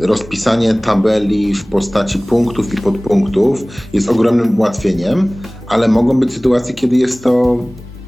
y, rozpisanie tabeli w postaci punktów i podpunktów jest ogromnym ułatwieniem, ale mogą być sytuacje, kiedy jest to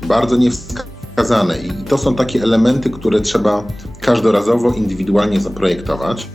bardzo niewskazane. I to są takie elementy, które trzeba każdorazowo, indywidualnie zaprojektować.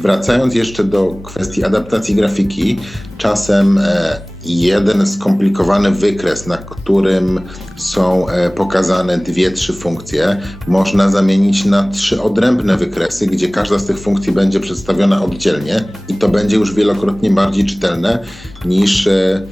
Wracając jeszcze do kwestii adaptacji grafiki, czasem e, jeden skomplikowany wykres, na którym są e, pokazane dwie, trzy funkcje, można zamienić na trzy odrębne wykresy, gdzie każda z tych funkcji będzie przedstawiona oddzielnie i to będzie już wielokrotnie bardziej czytelne niż e,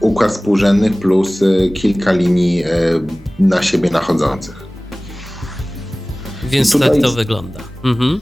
układ współrzędnych plus kilka linii na siebie nachodzących. Więc tak to wygląda. Mhm.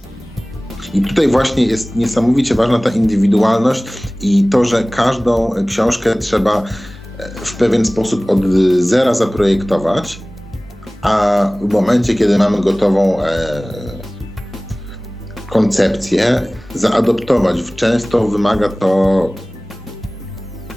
I tutaj właśnie jest niesamowicie ważna ta indywidualność i to, że każdą książkę trzeba e, w pewien sposób od zera zaprojektować, a w momencie, kiedy mamy gotową e, koncepcję, zaadoptować. Często wymaga to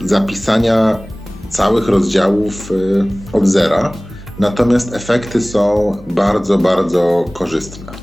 zapisania całych rozdziałów e, od zera, natomiast efekty są bardzo, bardzo korzystne.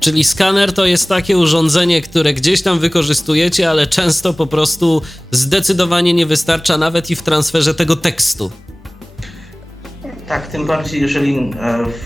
Czyli skaner to jest takie urządzenie, które gdzieś tam wykorzystujecie, ale często po prostu zdecydowanie nie wystarcza nawet i w transferze tego tekstu. Tak, tym bardziej jeżeli e,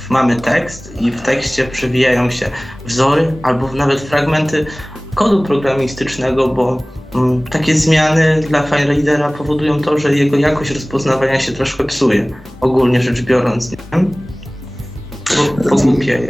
mamy tekst i w tekście przewijają się wzory albo nawet fragmenty kodu programistycznego, bo mm, takie zmiany dla FileReadera powodują to, że jego jakość rozpoznawania się troszkę psuje, ogólnie rzecz biorąc. Nie?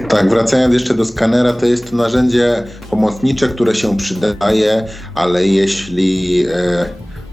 Tak, wracając jeszcze do skanera, to jest to narzędzie pomocnicze, które się przydaje, ale jeśli e,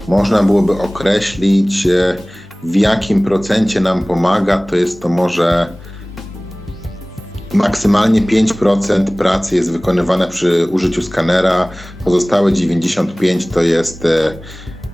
można byłoby określić, e, w jakim procencie nam pomaga, to jest to może maksymalnie 5% pracy jest wykonywane przy użyciu skanera, pozostałe 95% to jest e,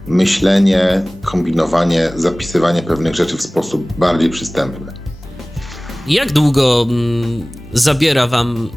myślenie, kombinowanie, zapisywanie pewnych rzeczy w sposób bardziej przystępny. Jak długo mm, zabiera wam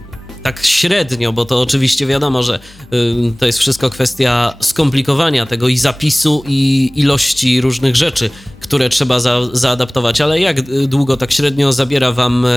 tak średnio, bo to oczywiście wiadomo, że y, to jest wszystko kwestia skomplikowania tego i zapisu, i ilości różnych rzeczy, które trzeba za, zaadaptować, ale jak długo tak średnio zabiera wam y,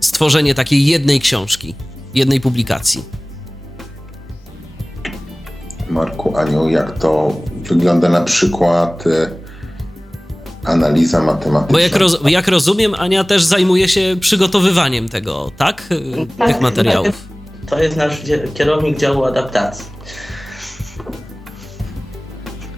stworzenie takiej jednej książki, jednej publikacji? Marku, Aniu, jak to wygląda na przykład y, analiza matematyczna. Bo jak, roz, jak rozumiem, Ania też zajmuje się przygotowywaniem tego, tak? tak Tych materiałów. To jest nasz kierownik działu adaptacji.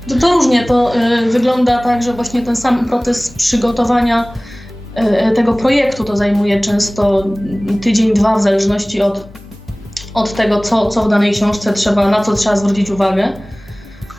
To, to różnie to y, wygląda tak, że właśnie ten sam proces przygotowania y, tego projektu to zajmuje często tydzień, dwa, w zależności od, od tego, co, co w danej książce trzeba, na co trzeba zwrócić uwagę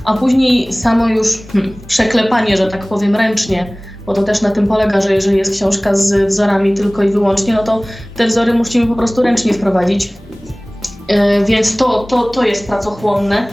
a później samo już hmm, przeklepanie, że tak powiem, ręcznie, bo to też na tym polega, że jeżeli jest książka z wzorami tylko i wyłącznie, no to te wzory musimy po prostu ręcznie wprowadzić. Yy, więc to, to, to jest pracochłonne.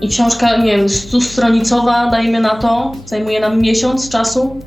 I książka, nie wiem, stustronicowa, dajmy na to, zajmuje nam miesiąc czasu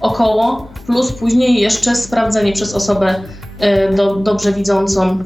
około, plus później jeszcze sprawdzenie przez osobę yy, do, dobrze widzącą,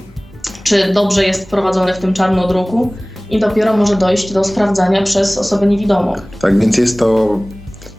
czy dobrze jest wprowadzone w tym czarnodruku i dopiero może dojść do sprawdzania przez osobę niewidomą. Tak więc jest to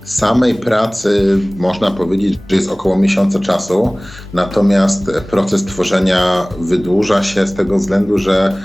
samej pracy można powiedzieć, że jest około miesiąca czasu, natomiast proces tworzenia wydłuża się z tego względu, że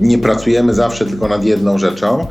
nie pracujemy zawsze tylko nad jedną rzeczą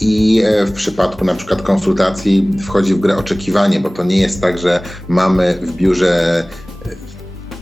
I w przypadku na przykład konsultacji wchodzi w grę oczekiwanie, bo to nie jest tak, że mamy w biurze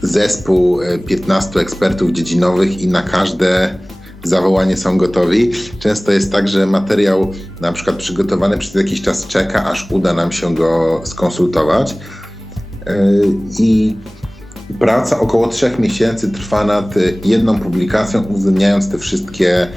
zespół 15 ekspertów dziedzinowych i na każde zawołanie są gotowi. Często jest tak, że materiał na przykład przygotowany przez jakiś czas czeka, aż uda nam się go skonsultować. I praca około trzech miesięcy trwa nad jedną publikacją, uwzględniając te wszystkie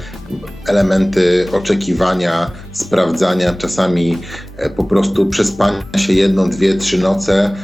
elementy oczekiwania, sprawdzania, czasami e, po prostu przespania się jedną, dwie, trzy noce e,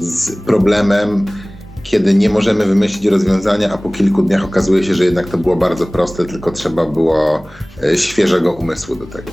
z problemem, kiedy nie możemy wymyślić rozwiązania, a po kilku dniach okazuje się, że jednak to było bardzo proste, tylko trzeba było e, świeżego umysłu do tego.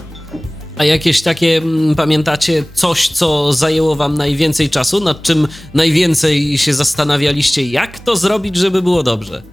A jakieś takie, mm, pamiętacie, coś, co zajęło wam najwięcej czasu, nad czym najwięcej się zastanawialiście, jak to zrobić, żeby było dobrze?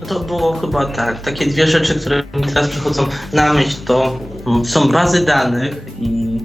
No to było chyba tak, takie dwie rzeczy, które mi teraz przychodzą na myśl, to mm, są bazy danych i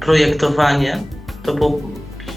projektowanie. To było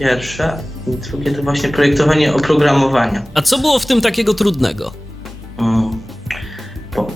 pierwsze. I drugie to właśnie projektowanie oprogramowania. A co było w tym takiego trudnego? Hmm. Po,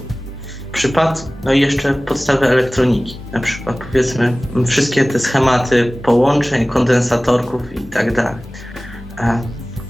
w przypadku, no i jeszcze podstawy elektroniki. Na przykład powiedzmy wszystkie te schematy połączeń, kondensatorków i tak dalej.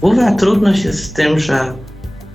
Główna trudność jest z tym, że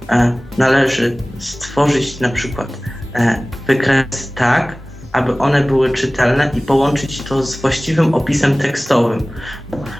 e, należy stworzyć na przykład e, wykres tak, aby one były czytelne i połączyć to z właściwym opisem tekstowym.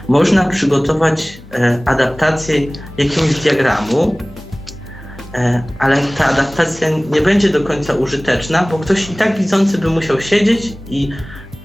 Można przygotować e, adaptację jakiegoś diagramu, e, ale ta adaptacja nie będzie do końca użyteczna, bo ktoś i tak widzący by musiał siedzieć i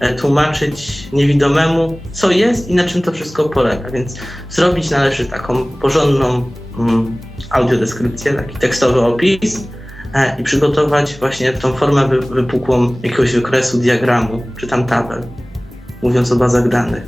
e, tłumaczyć niewidomemu, co jest i na czym to wszystko polega. Więc zrobić należy taką porządną mm, audiodeskrypcję, taki tekstowy opis, i przygotować właśnie tą formę wypukłą jakiegoś wykresu, diagramu czy tam tabel, mówiąc o bazach danych.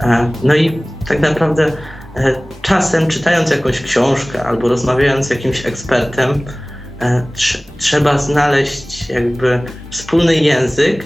E, no i tak naprawdę e, czasem czytając jakąś książkę albo rozmawiając z jakimś ekspertem, trzeba znaleźć jakby wspólny język.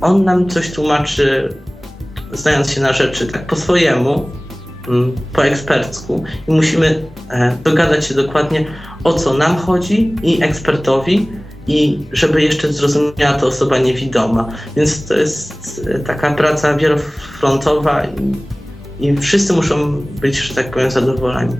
On nam coś tłumaczy, znając się na rzeczy tak po swojemu, mm, po ekspercku i musimy dogadać się dokładnie o co nam chodzi i ekspertowi, i żeby jeszcze zrozumiała to osoba niewidoma. Więc to jest e, taka praca wielofrontowa i, i wszyscy muszą być, że tak powiem, zadowoleni.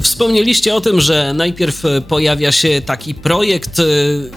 Wspomnieliście o tym, że najpierw e, pojawia się taki projekt, e,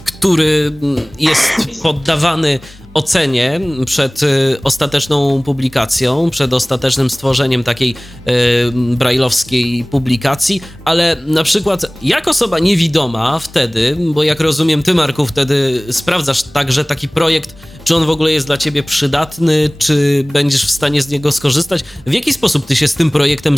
który jest poddawany ocenie przed y, ostateczną publikacją, przed ostatecznym stworzeniem takiej y, brajlowskiej publikacji, ale na przykład jak osoba niewidoma wtedy, bo jak rozumiem ty Marku wtedy sprawdzasz także taki projekt, czy on w ogóle jest dla ciebie przydatny, czy będziesz w stanie z niego skorzystać, w jaki sposób ty się z tym projektem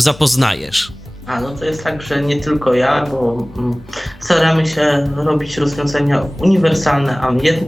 zapoznajesz? A, no to jest tak, że nie tylko ja, bo mm, staramy się robić rozwiązania uniwersalne, a jed,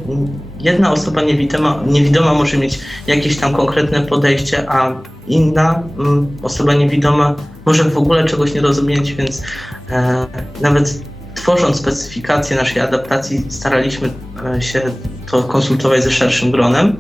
jedna osoba niewidoma, niewidoma może mieć jakieś tam konkretne podejście, a inna mm, osoba niewidoma może w ogóle czegoś nie rozumieć, więc e, nawet tworząc specyfikację naszej adaptacji staraliśmy e, się to konsultować ze szerszym gronem.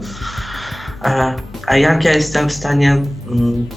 E, a jak ja jestem w stanie mm,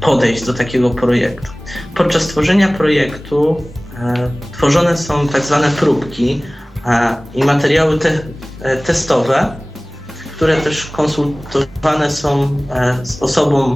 podejść do takiego projektu. Podczas tworzenia projektu e, tworzone są tak zwane próbki e, i materiały te, e, testowe, które też konsultowane są e, z osobą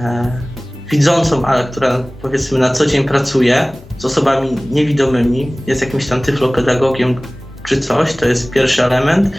e, widzącą, ale która powiedzmy na co dzień pracuje z osobami niewidomymi, jest jakimś tam tyflopedagogiem czy coś, to jest pierwszy element.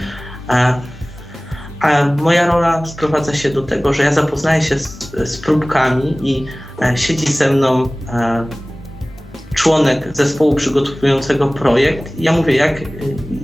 A moja rola sprowadza się do tego, że ja zapoznaję się z, z próbkami i e, siedzi ze mną e, członek zespołu przygotowującego projekt. I ja mówię, jak,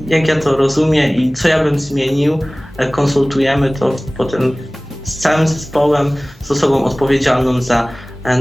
jak ja to rozumiem i co ja bym zmienił. E, konsultujemy to potem z całym zespołem, z osobą odpowiedzialną za e,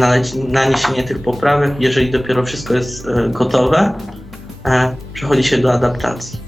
naniesienie tych poprawek. Jeżeli dopiero wszystko jest e, gotowe, e, przechodzi się do adaptacji.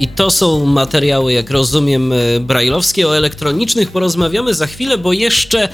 I to są materiały, jak rozumiem, e, brajlowskie. O elektronicznych porozmawiamy za chwilę, bo jeszcze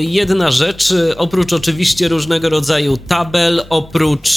jedna rzecz, oprócz oczywiście różnego rodzaju tabel, oprócz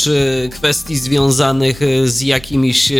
kwestii związanych z jakimiś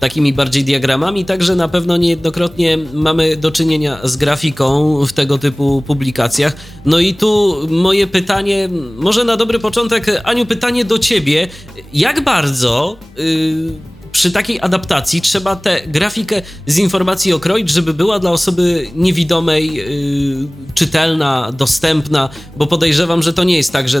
takimi bardziej diagramami, także na pewno niejednokrotnie mamy do czynienia z grafiką w tego typu publikacjach. No i tu moje pytanie, może na dobry początek, Aniu, pytanie do ciebie. Jak bardzo. Yy, przy takiej adaptacji trzeba tę grafikę z informacji okroić, żeby była dla osoby niewidomej yy, czytelna, dostępna, bo podejrzewam, że to nie jest tak, że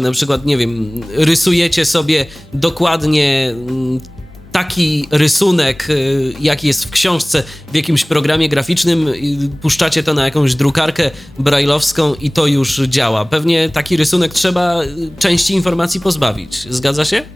na przykład, nie wiem, rysujecie sobie dokładnie yy, taki rysunek, yy, jaki jest w książce, w jakimś programie graficznym, puszczacie to na jakąś drukarkę brajlowską i to już działa. Pewnie taki rysunek trzeba y, części informacji pozbawić. Zgadza się?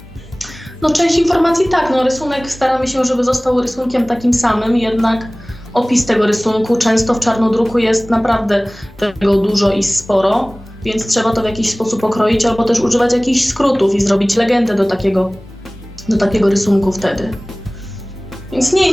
No część informacji tak, no rysunek staramy się, żeby został rysunkiem takim samym, jednak opis tego rysunku często w czarnodruku jest naprawdę tego dużo i sporo, więc trzeba to w jakiś sposób okroić albo też używać jakichś skrótów i zrobić legendę do takiego, do takiego rysunku wtedy. Więc nie,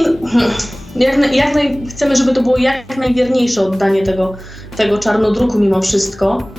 jak, jak naj, chcemy, żeby to było jak najwierniejsze oddanie tego, tego czarnodruku mimo wszystko.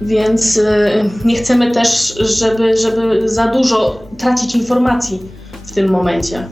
Więc y, nie chcemy też, żeby, żeby za dużo tracić informacji w tym momencie.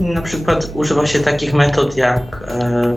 Na przykład używa się takich metod jak e,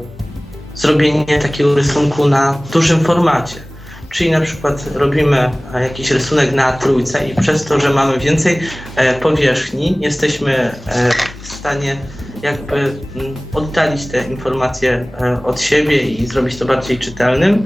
zrobienie takiego rysunku na dużym formacie. Czyli na przykład robimy jakiś rysunek na trójce i przez to, że mamy więcej e, powierzchni, jesteśmy e, w stanie jakby mm, oddalić te informacje e, od siebie i zrobić to bardziej czytelnym.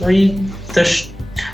No i też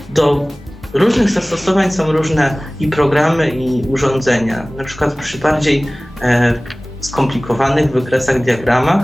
do różnych zastosowań są różne i programy, i urządzenia. Na przykład przy bardziej e, skomplikowanych wykresach, diagramach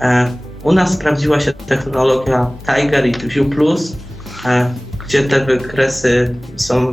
e, u nas sprawdziła się technologia Tiger i View Plus, e, gdzie te wykresy są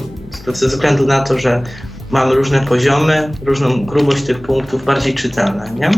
ze względu na to, że mamy różne poziomy, różną grubość tych punktów, bardziej czytelne. Nie?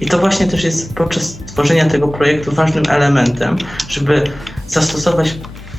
I to właśnie też jest podczas tworzenia tego projektu ważnym elementem, żeby zastosować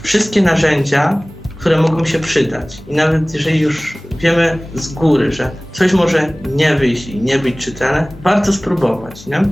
wszystkie narzędzia, które mogą się przydać. I nawet jeżeli już wiemy z góry, że coś może nie wyjść i nie być czytane, warto spróbować, nie?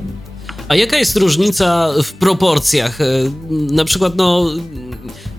A jaka jest różnica w proporcjach? E, na przykład, no,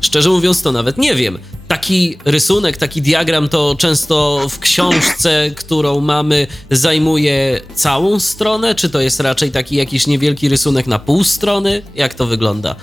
szczerze mówiąc, to nawet nie wiem. Taki rysunek, taki diagram to często w książce, którą mamy, zajmuje całą stronę, czy to jest raczej taki jakiś niewielki rysunek na pół strony? Jak to wygląda?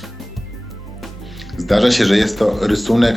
Zdarza się, że jest to rysunek,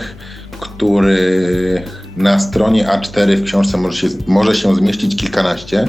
który na stronie A4 w książce może się, może się zmieścić kilkanaście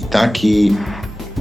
i taki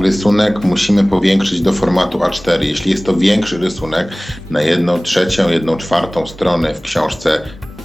rysunek musimy powiększyć do formatu A4. Jeśli jest to większy rysunek na jedną trzecią, jedną czwartą stronę w książce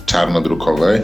czarnodrukowej,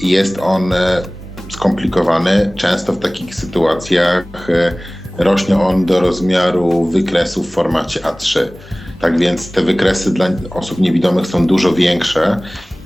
jest on e, skomplikowany. Często w takich sytuacjach e, rośnie on do rozmiaru wykresu w formacie A3. Tak więc te wykresy dla osób niewidomych są dużo większe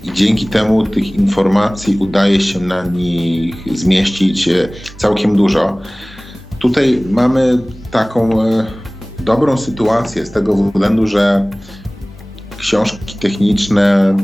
i dzięki temu tych informacji udaje się na nich zmieścić e, całkiem dużo. Tutaj mamy taką e, dobrą sytuację z tego względu, że książki techniczne,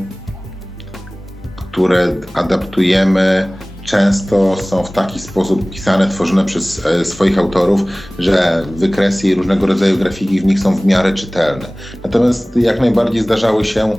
które adaptujemy, często są w taki sposób pisane, tworzone przez e, swoich autorów, że wykresy i różnego rodzaju grafiki w nich są w miarę czytelne. Natomiast jak najbardziej zdarzały się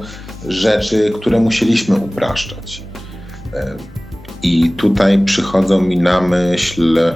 rzeczy, które musieliśmy upraszczać. E, I tutaj przychodzą mi na myśl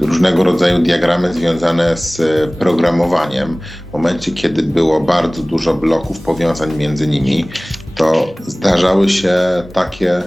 różnego rodzaju diagramy związane z programowaniem. W momencie, kiedy było bardzo dużo bloków powiązań między nimi, to zdarzały się takie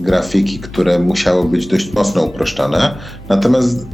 grafiki, które musiały być dość mocno uproszczone, natomiast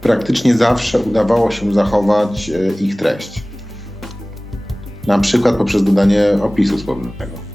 praktycznie zawsze udawało się zachować e, ich treść. Na przykład poprzez dodanie opisu słownego.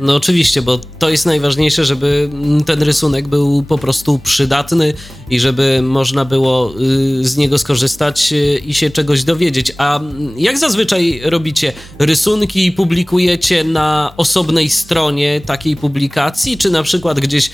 No oczywiście, bo to jest najważniejsze, żeby ten rysunek był po prostu przydatny i żeby można było y, z niego skorzystać y, i się czegoś dowiedzieć. A jak zazwyczaj robicie rysunki, publikujecie na osobnej stronie takiej publikacji, czy na przykład gdzieś y,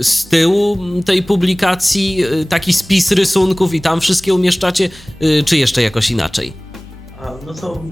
z tyłu tej publikacji taki spis rysunków i tam wszystkie umieszczacie, czy jeszcze jakoś inaczej? No to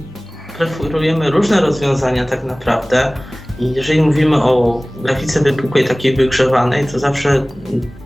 preferujemy różne rozwiązania tak naprawdę. I jeżeli mówimy o grafice wypukłej, takiej wygrzewanej, to zawsze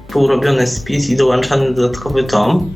półrobiony spis i dołączany dodatkowy tom.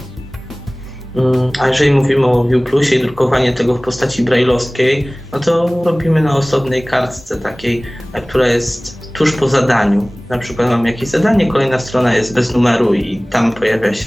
Mm, a jeżeli mówimy o Viewplusie i drukowanie tego w postaci brailleowskiej, no to robimy na osobnej kartce takiej, która jest tuż po zadaniu. Na przykład mam jakieś zadanie, kolejna strona jest bez numeru i tam pojawia się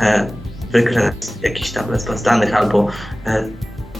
e, wykres, jakiś tablet baz danych albo e,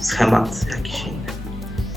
schemat jakiś inny.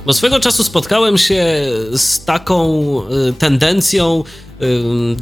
Bo swego czasu spotkałem się z taką y, tendencją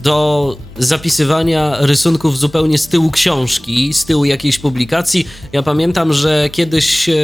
do zapisywania rysunków zupełnie z tyłu książki, z tyłu jakiejś publikacji. Ja pamiętam, że kiedyś, e,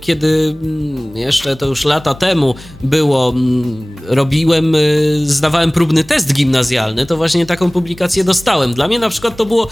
kiedy mm, jeszcze to już lata temu było, mm, robiłem, e, zdawałem próbny test gimnazjalny, to właśnie taką publikację dostałem. Dla mnie na przykład to było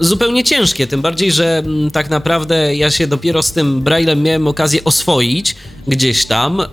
zupełnie ciężkie, tym bardziej, że mm, tak naprawdę ja się dopiero z tym braillem miałem okazję oswoić gdzieś tam e,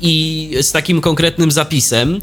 i z takim konkretnym zapisem,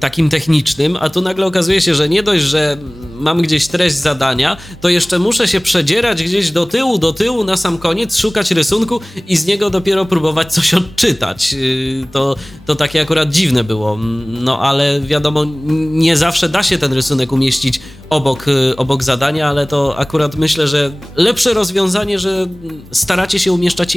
takim takim technicznym, a tu nagle okazuje się, że nie dość, że mam gdzieś treść zadania, to jeszcze muszę się przedzierać gdzieś do tyłu, do tyłu, na sam koniec, szukać rysunku i z niego dopiero próbować coś odczytać. Y, to, to takie akurat dziwne było. No ale wiadomo, nie zawsze da się ten rysunek umieścić obok, y, obok zadania, ale to akurat myślę, że lepsze rozwiązanie, że staracie się umieszczać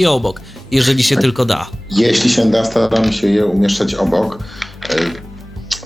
je obok, jeżeli się tylko da. Jeśli się da, staramy się je umieszczać obok.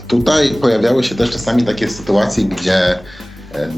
Tutaj pojawiały się też czasami takie sytuacje, gdzie e,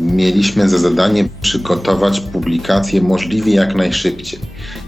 mieliśmy za zadanie przygotować publikację możliwie jak najszybciej.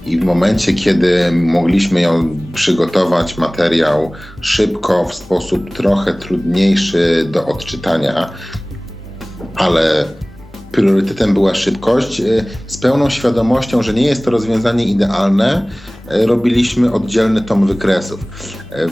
I w momencie, kiedy mogliśmy ją przygotować, materiał szybko, w sposób trochę trudniejszy do odczytania, ale priorytetem była szybkość, e, z pełną świadomością, że nie jest to rozwiązanie idealne, e, robiliśmy oddzielny tom wykresów.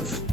W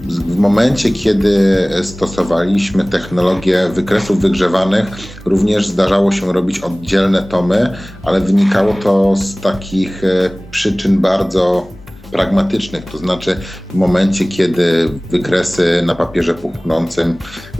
w momencie, kiedy stosowaliśmy technologię wykresów wygrzewanych, również zdarzało się robić oddzielne tomy, ale wynikało to z takich e, przyczyn bardzo pragmatycznych, to znaczy w momencie, kiedy wykresy na papierze puchnącym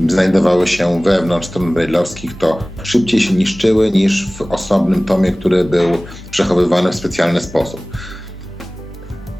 znajdowały się wewnątrz stron brailleowskich, to szybciej się niszczyły niż w osobnym tomie, który był przechowywany w specjalny sposób.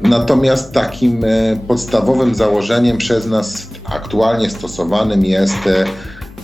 Natomiast takim e, podstawowym założeniem przez nas aktualnie stosowanym jest e,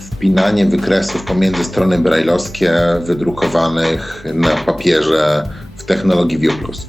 wpinanie wykresów pomiędzy strony brajlowskie wydrukowanych na papierze w technologii ViewPlus.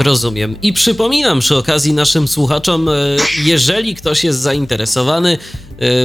Rozumiem. I przypominam przy okazji naszym słuchaczom, e, jeżeli ktoś jest zainteresowany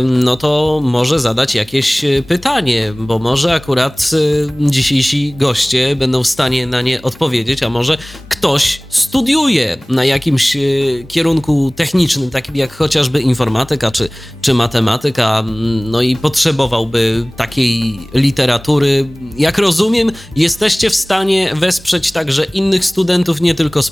no to może zadać jakieś e, pytanie, bo może akurat e, dzisiejsi goście będą w stanie na nie odpowiedzieć, a może ktoś studiuje na jakimś e, kierunku technicznym, takim jak chociażby informatyka czy, czy matematyka, no i potrzebowałby takiej literatury. Jak rozumiem, jesteście w stanie wesprzeć także innych studentów, nie tylko z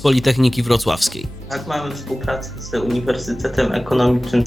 Politechniki Wrocławskiej. Tak, mamy współpracę z Uniwersytetem Ekonomicznym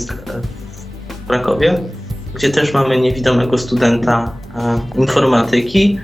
Krakowie, gdzie też mamy niewidomego studenta e, informatyki.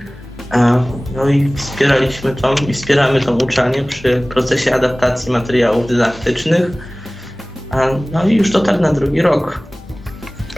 E, no i wspieraliśmy tą i wspieramy tą uczelnię przy procesie adaptacji materiałów dydaktycznych. E, no i już to tak na drugi rok.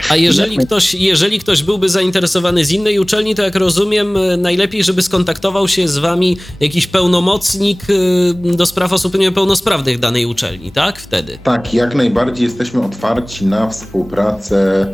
A jeżeli ktoś, jeżeli ktoś byłby zainteresowany z innej uczelni, to jak rozumiem, najlepiej, żeby skontaktował się z wami jakiś pełnomocnik do spraw osób niepełnosprawnych danej uczelni, tak? Wtedy. Tak, jak najbardziej jesteśmy otwarci na współpracę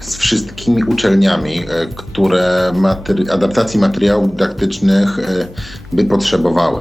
z wszystkimi uczelniami, e, które materi adaptacji materiałów dydaktycznych e, by potrzebowały.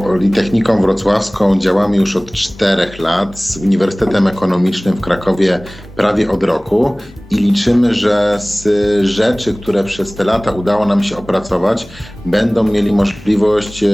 Politechniką Wrocławską działamy już od czterech lat, z Uniwersytetem Ekonomicznym w Krakowie prawie od roku i liczymy, że z rzeczy, które przez te lata udało nam się opracować, będą mieli możliwość e,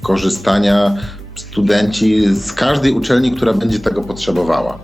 skorzystania studenci z każdej uczelni, która będzie tego potrzebowała.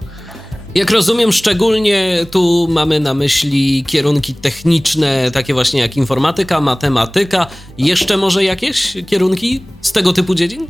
Jak rozumiem, szczególnie tu mamy na myśli kierunki techniczne, takie właśnie jak informatyka, matematyka. Jeszcze może jakieś kierunki z tego typu dziedzin?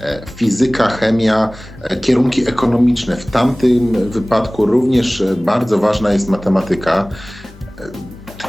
E, fizyka, chemia, e, kierunki ekonomiczne. W tamtym wypadku również e, bardzo ważna jest matematyka.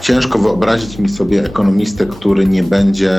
Ciężko wyobrazić mi sobie ekonomistę, który nie będzie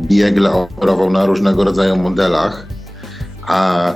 biegle operował na różnego rodzaju modelach, a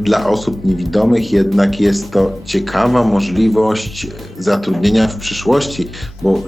dla osób niewidomych jednak jest to ciekawa możliwość zatrudnienia w przyszłości, bo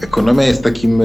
ekonomia jest takim e,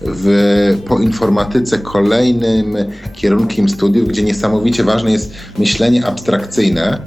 w, po informatyce kolejnym kierunkiem studiów, gdzie niesamowicie ważne jest myślenie abstrakcyjne,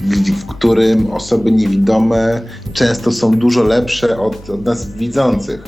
w którym osoby niewidome często są dużo lepsze od, od nas widzących,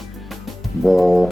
bo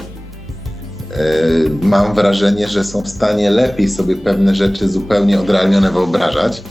mam wrażenie, że są w stanie lepiej sobie pewne rzeczy zupełnie odrealnione wyobrażać.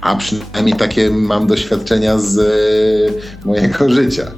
A przynajmniej takie mam doświadczenia z e, mojego życia.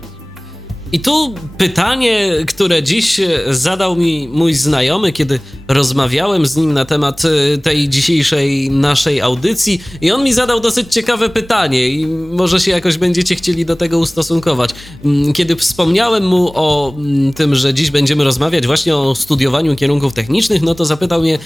I tu pytanie, które dziś zadał mi mój znajomy, kiedy rozmawiałem z nim na temat e, tej dzisiejszej naszej audycji, i on mi zadał dosyć ciekawe pytanie, i może się jakoś będziecie chcieli do tego ustosunkować. Mm, kiedy wspomniałem mu o mm, tym, że dziś będziemy rozmawiać właśnie o studiowaniu kierunków technicznych, no to zapytał mnie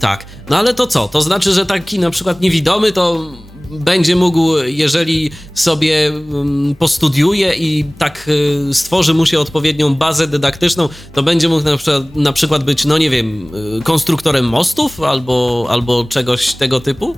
tak, no ale to co? To znaczy, że taki na przykład niewidomy to będzie mógł, jeżeli sobie mm, postudiuje i tak y, stworzy mu się odpowiednią bazę dydaktyczną, to będzie mógł na przykład, na przykład być, no nie wiem, y, konstruktorem mostów albo, albo czegoś tego typu?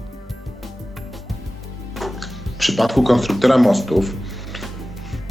W przypadku konstruktora mostów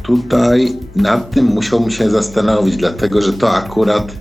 tutaj nad tym musiałbym się zastanowić, dlatego że to akurat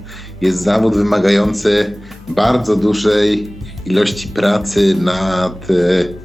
jest zawód wymagający bardzo dużej ilości pracy nad y,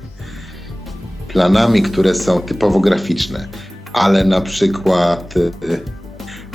planami, które są typowo graficzne, ale na przykład y,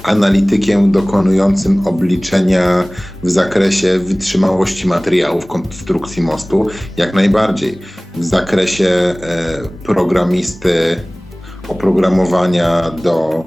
analitykiem dokonującym obliczenia w zakresie wytrzymałości materiałów konstrukcji mostu, jak najbardziej. W zakresie e, programisty oprogramowania do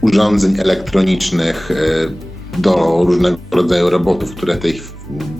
urządzeń elektronicznych, e, do różnego rodzaju robotów, które tej,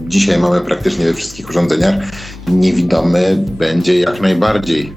dzisiaj mamy praktycznie we wszystkich urządzeniach, niewidomy będzie jak najbardziej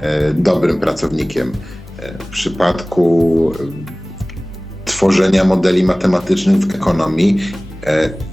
e, dobrym pracownikiem. E, w przypadku e, tworzenia modeli matematycznych w ekonomii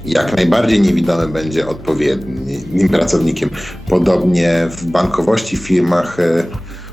jak najbardziej niewidomy będzie odpowiednim pracownikiem. Podobnie w bankowości, w firmach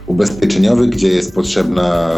ubezpieczeniowych, gdzie jest potrzebna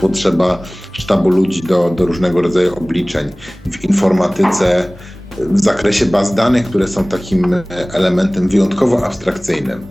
potrzeba sztabu ludzi do, do różnego rodzaju obliczeń. W informatyce w zakresie baz danych, które są takim elementem wyjątkowo abstrakcyjnym.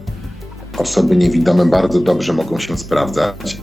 Osoby niewidome bardzo dobrze mogą się sprawdzać.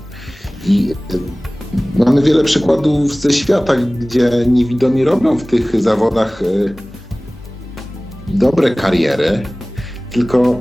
I e, mamy wiele przykładów ze świata, gdzie niewidomi robią w tych zawodach e, dobre kariery, tylko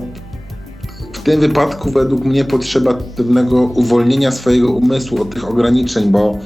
w tym wypadku według mnie potrzeba pewnego uwolnienia swojego umysłu od tych ograniczeń, bo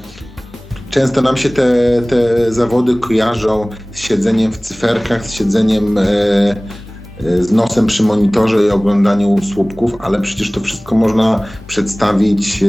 Często nam się te, te zawody kojarzą z siedzeniem w cyferkach, z siedzeniem e, e, z nosem przy monitorze i oglądaniu słupków, ale przecież to wszystko można przedstawić e,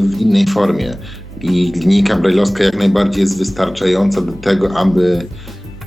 w innej formie. I linijka brajlowska jak najbardziej jest wystarczająca do tego, aby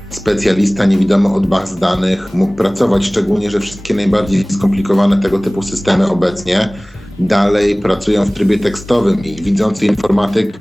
specjalista niewidomy od baz danych mógł pracować, szczególnie, że wszystkie najbardziej skomplikowane tego typu systemy obecnie dalej pracują w trybie tekstowym i widzący informatyk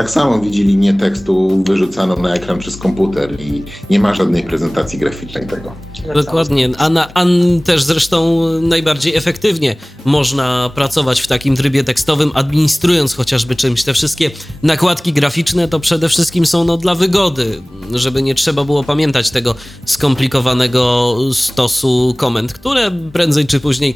tak samo widzi linię tekstu wyrzucaną na ekran przez komputer i nie ma żadnej prezentacji graficznej tego. Dokładnie, a, na, a też zresztą najbardziej efektywnie można pracować w takim trybie tekstowym, administrując chociażby czymś. Te wszystkie nakładki graficzne to przede wszystkim są no, dla wygody, żeby nie trzeba było pamiętać tego skomplikowanego stosu komend, które prędzej czy później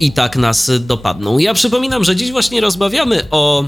i tak nas dopadną. Ja przypominam, że dziś właśnie rozmawiamy o e,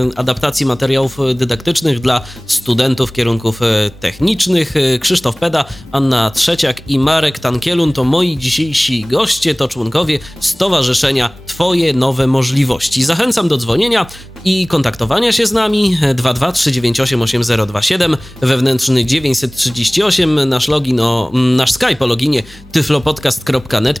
adaptacji materiałów dydaktycznych dla studentów kierunków e, technicznych. E, Krzysztof Peda, Anna Trzeciak i Marek Tankielun to moi dzisiejsi goście, to członkowie Stowarzyszenia Twoje Nowe Możliwości. Zachęcam do dzwonienia i kontaktowania się z nami 223988027 wewnętrzny 938 nasz login o nasz Skype o loginie tyflopodcast.net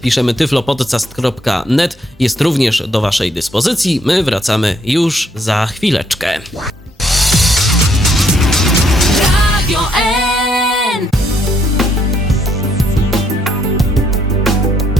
piszemy tyflopodcast.net jest również do waszej dyspozycji. My wracamy już za chwileczkę.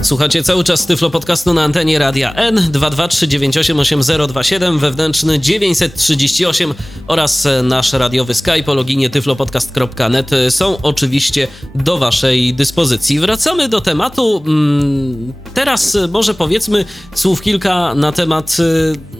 Słuchacie cały czas Tyflo Podcastu na antenie Radia N 223988027 wewnętrzny 938 oraz nasz radiowy Skype o loginie tyflopodcast.net są oczywiście do Waszej dyspozycji. Wracamy do tematu. Mm, teraz może powiedzmy słów kilka na temat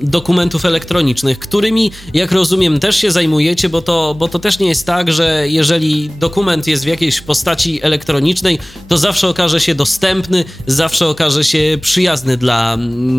dokumentów elektronicznych, którymi, jak rozumiem, też się zajmujecie, bo to, bo to też nie jest tak, że jeżeli dokument jest w jakiejś postaci elektronicznej, to zawsze okaże się dostępny, zawsze okaże się przyjazny dla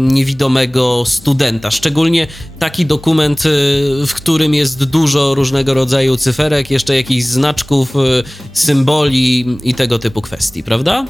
niewidomego studenta. Szczególnie taki dokument, y, w którym jest dużo różnego rodzaju cyferek, jeszcze jakichś znaczków, y, symboli i tego typu kwestii, prawda?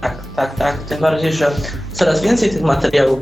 Tak, tak, tak. Tym bardziej, że coraz więcej tych materiałów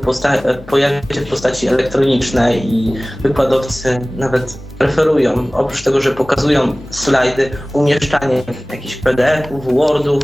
pojawia się w postaci elektronicznej i wykładowcy nawet preferują, oprócz tego, że pokazują slajdy, umieszczanie jakichś PDF-ów, Wordów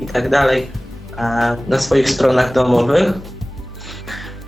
i tak dalej na swoich stronach domowych.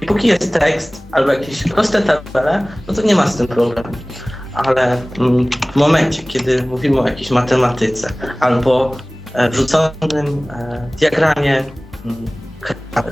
I póki jest tekst albo jakieś proste tabele, no to nie ma z tym problemu. Ale mm, w momencie, kiedy mówimy o jakiejś matematyce albo e, wrzuconym e, diagramie mm,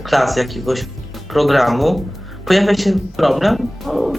klas jakiegoś programu, pojawia się problem. No,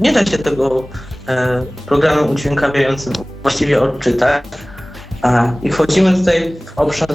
nie da się tego e, programem udźwiękawiającym właściwie odczytać. I wchodzimy tutaj w obszar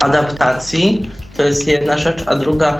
adaptacji, to jest jedna rzecz, a druga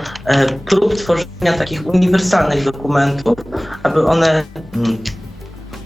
prób tworzenia takich uniwersalnych dokumentów, aby one mm,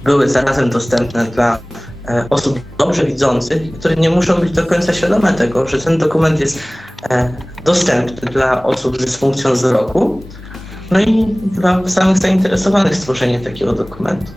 były zarazem dostępne dla e, osób dobrze widzących, które nie muszą być do końca świadome tego, że ten dokument jest e, dostępny dla osób z dysfunkcją wzroku, no i dla samych zainteresowanych stworzeniem takiego dokumentu.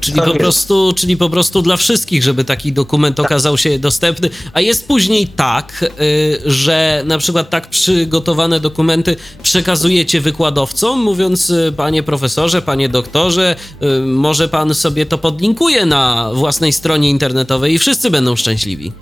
Czyli po, prostu, czyli po prostu dla wszystkich, żeby taki dokument tak. okazał się dostępny. A jest później tak, y, że na przykład tak przygotowane dokumenty przekazujecie wykładowcom, mówiąc, y, panie profesorze, panie doktorze, y, może pan sobie to podlinkuje na własnej stronie internetowej i wszyscy będą szczęśliwi.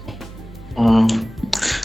Hmm.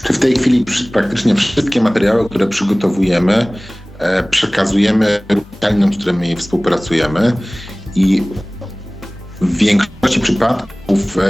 Czy w tej chwili praktycznie wszystkie materiały, które przygotowujemy, e, przekazujemy uczelniom, z którymi współpracujemy i w większości przypadków, e,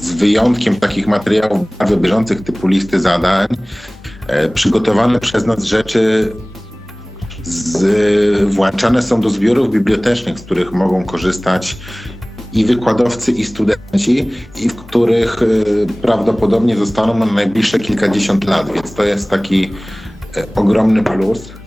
z wyjątkiem takich materiałów bardzo bieżących typu listy zadań, e, przygotowane przez nas rzeczy z, włączane są do zbiorów bibliotecznych, z których mogą korzystać i wykładowcy, i studenci, i w których e, prawdopodobnie zostaną na najbliższe kilkadziesiąt lat, więc to jest taki ogromny plus.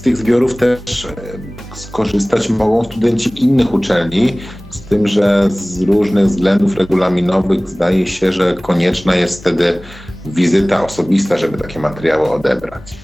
Z tych zbiorów też skorzystać mogą studenci innych uczelni, z tym, że z różnych względów regulaminowych zdaje się, że konieczna jest wtedy wizyta osobista, żeby takie materiały odebrać.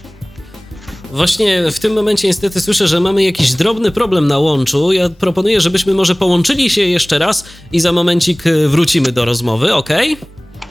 Właśnie w tym momencie niestety słyszę, że mamy jakiś drobny problem na łączu. Ja proponuję, żebyśmy może połączyli się jeszcze raz i za momencik y, wrócimy do rozmowy, ok?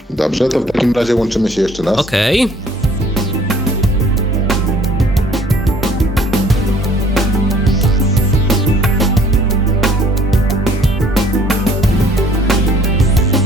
Dobrze, to w takim razie łączymy się jeszcze raz. Okej. Okay.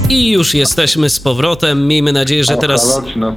I już jesteśmy z powrotem. Miejmy nadzieję, że teraz.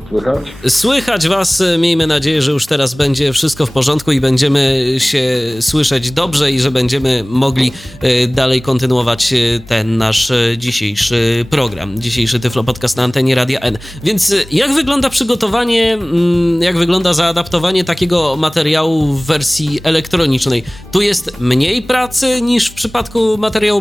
słychać? Słychać Was. Miejmy nadzieję, że już teraz będzie wszystko w porządku i będziemy się słyszeć dobrze i że będziemy mogli e, dalej kontynuować e, ten nasz e, dzisiejszy program, dzisiejszy Tyflo Podcast na antenie Radia N. Więc jak wygląda przygotowanie, mm, jak wygląda zaadaptowanie takiego materiału w wersji elektronicznej? Tu jest mniej pracy niż w przypadku materiału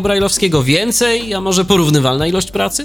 brajlowskiego, więcej, a może porównywalna ilość pracy?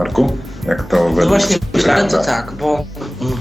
Marku? Jak to No właśnie, myślę, to tak, bo mm,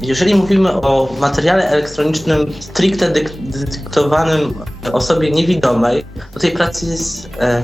jeżeli mówimy o materiale elektronicznym stricte dyktowanym osobie niewidomej, to tej pracy jest e,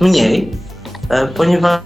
mniej, e, ponieważ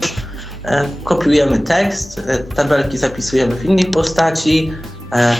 e, kopiujemy tekst, e, tabelki zapisujemy w innej postaci, e,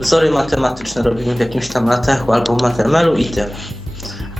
wzory matematyczne robimy w jakimś tam latechu albo matemelu i tyle.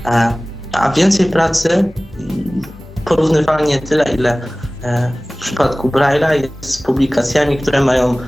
E, a więcej pracy porównywalnie tyle, ile e, w przypadku Braille'a jest z publikacjami, które mają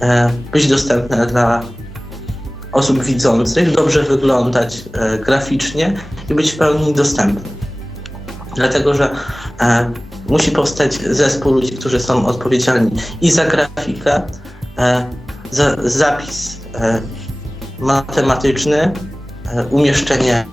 e, być dostępne dla osób widzących, dobrze wyglądać e, graficznie i być w pełni dostępne. Dlatego, że musi powstać zespół ludzi, którzy są odpowiedzialni i za grafikę, za zapis matematyczny, umieszczenie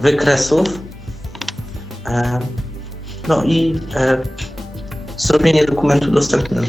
wykresów, no i e, zrobienie dokumentu dostępnym.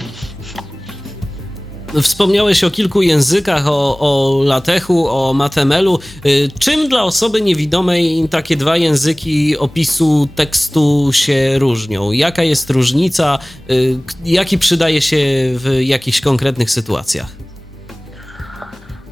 Wspomniałeś o kilku językach, o, o latechu, o matemelu. Y, czym dla osoby niewidomej takie dwa języki opisu tekstu się różnią? Jaka jest różnica? Y, jaki przydaje się w jakichś konkretnych sytuacjach?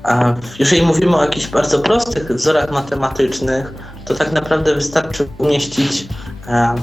A jeżeli mówimy o jakichś bardzo prostych wzorach matematycznych, to tak naprawdę wystarczy umieścić e,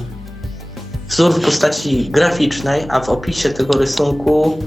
wzór w postaci graficznej, a w opisie tego rysunku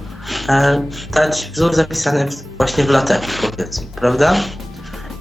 e, dać wzór zapisany właśnie w lateku, powiedzmy, prawda?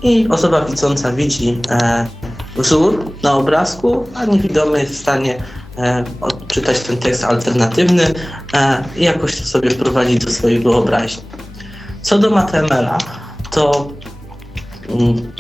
I osoba widząca widzi e, wzór na obrazku, a niewidomy jest w stanie e, odczytać ten tekst alternatywny e, i jakoś to sobie wprowadzić do swojej wyobraźni. Co do MateML-a, to mm,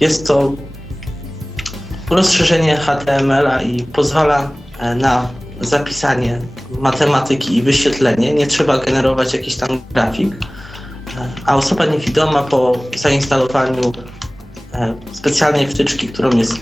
jest to rozszerzenie HTML-a i pozwala na zapisanie matematyki i wyświetlenie. Nie trzeba generować jakiś tam grafik. E, a osoba niewidoma po zainstalowaniu e, specjalnej wtyczki, którą jest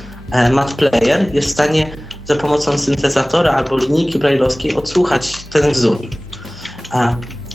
MatPlayer, jest w stanie za pomocą syntezatora albo linijki brajlowskiej odsłuchać ten wzór.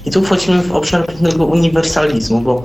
I tu wchodzimy w obszar pewnego uniwersalizmu, bo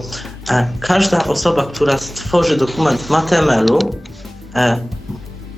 każda osoba, która stworzy dokument w HTML-u,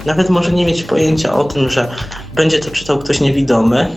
nawet może nie mieć pojęcia o tym, że będzie to czytał ktoś niewidomy.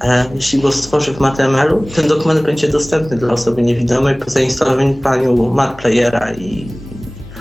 E, jeśli go stworzy w MathML-u, ten dokument będzie dostępny dla osoby niewidomej po zainstalowaniu MathPlayera i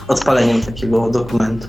odpaleniu takiego dokumentu.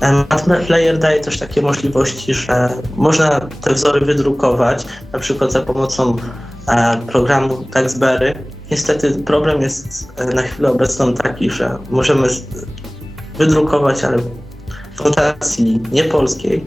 E, MathPlayer daje też takie możliwości, że można te wzory wydrukować, na przykład za pomocą e, programu Taxberry. Niestety problem jest na chwilę obecną taki, że możemy wydrukować, ale w notacji niepolskiej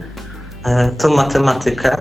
e, tą matematykę,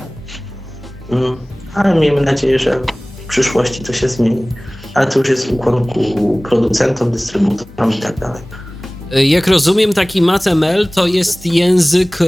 mm, ale miejmy nadzieję, że w przyszłości to się zmieni. Ale to już jest ukłonku producentom, dystrybutorom i tak dalej. Jak rozumiem, taki MathML to jest język e,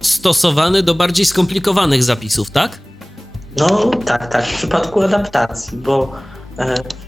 stosowany do bardziej skomplikowanych zapisów, tak? No tak, tak, w przypadku adaptacji, bo e,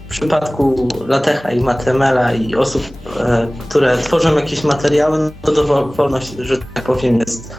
w przypadku Latecha i Matemela i osób, e, które tworzą jakieś materiały, no to dowolność, że tak powiem, jest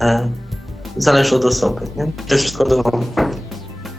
e, zależy od osoby. Nie? To jest wszystko dowolne.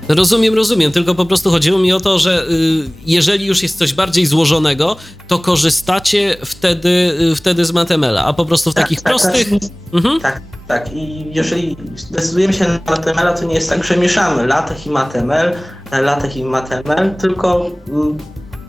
Rozumiem, rozumiem, tylko po prostu chodziło mi o to, że y, jeżeli już jest coś bardziej złożonego, to korzystacie wtedy, y, wtedy z Matemela, a po prostu w tak, takich tak, prostych... Tak, mhm. tak, tak. I jeżeli zdecydujemy się na Matemela, to nie jest tak, że mieszamy latech i Matemel, e, latech i Matemel, tylko mm,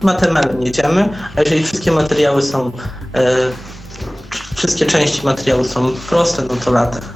Matemelem jedziemy, a jeżeli wszystkie materiały są, e, wszystkie części materiału są proste, no to latech.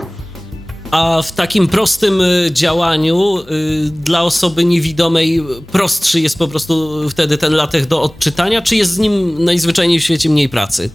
A w takim prostym y, działaniu y, dla osoby niewidomej prostszy jest po prostu wtedy ten latech do odczytania, czy jest z nim najzwyczajniej w świecie mniej pracy?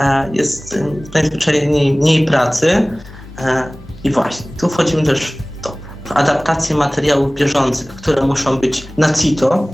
E, jest najzwyczajniej mniej pracy. E, i właśnie, tu wchodzimy też w to, w adaptację materiałów bieżących, które muszą być na CITO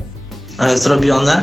e, zrobione.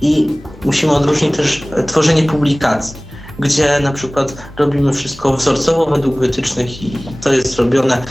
I musimy odróżnić też tworzenie publikacji gdzie na przykład robimy wszystko wzorcowo według wytycznych i to jest robione.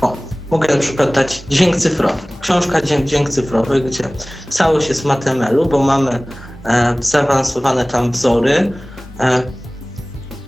O, mogę na przykład dać dźwięk cyfrowy. Książka dźwięk, dźwięk cyfrowy, gdzie całość jest w HTML-u, bo mamy e, zaawansowane tam wzory. E,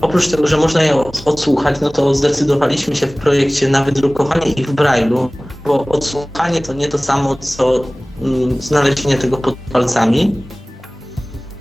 oprócz tego, że można je odsłuchać, no to zdecydowaliśmy się w projekcie na wydrukowanie ich w Braille'u, bo odsłuchanie to nie to samo, co mm, znalezienie tego pod palcami.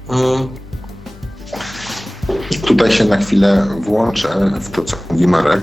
Mm. Tutaj się na chwilę włączę w to, co mówi Marek,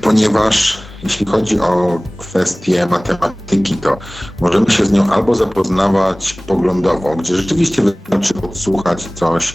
ponieważ jeśli chodzi o kwestię matematyki, to możemy się z nią albo zapoznawać poglądowo, gdzie rzeczywiście wystarczy odsłuchać coś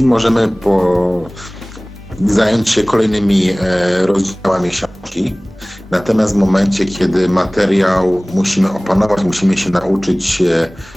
i możemy po... zająć się kolejnymi e, rozdziałami książki. Natomiast w momencie, kiedy materiał musimy opanować, musimy się nauczyć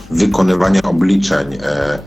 wykonywania obliczeń e,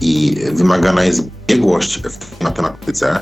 i wymagana jest biegłość w matematyce,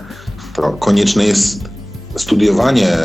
to konieczne jest studiowanie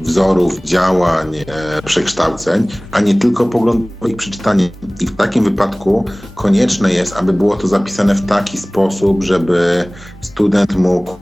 wzorów, działań, e, przekształceń, a nie tylko poglądowe ich przeczytanie. I w takim wypadku konieczne jest, aby było to zapisane w taki sposób, żeby student mógł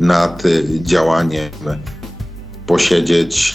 nad działaniem posiedzieć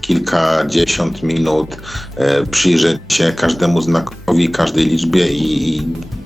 kilkadziesiąt minut, e, przyjrzeć się każdemu znakowi, każdej liczbie i,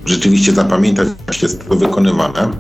rzeczywiście zapamiętać, jak jest to wykonywane.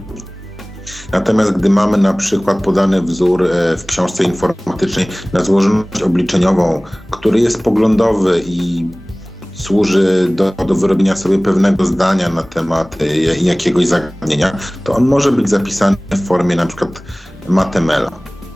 Natomiast gdy mamy na przykład podany wzór e, w książce informatycznej na złożoność obliczeniową, który jest poglądowy i służy do, do wyrobienia sobie pewnego zdania na temat e, jakiegoś zagadnienia, to on może być zapisany w formie na przykład matemela.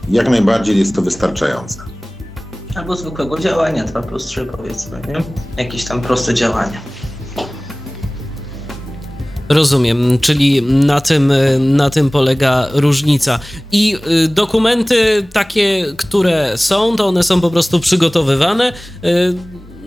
Jak najbardziej jest to wystarczające albo zwykłego działania 2 plus 3 powiedzmy, nie? Jakieś tam proste działania. Rozumiem, czyli na tym, na tym polega różnica. I y, dokumenty takie, które są, to one są po prostu przygotowywane.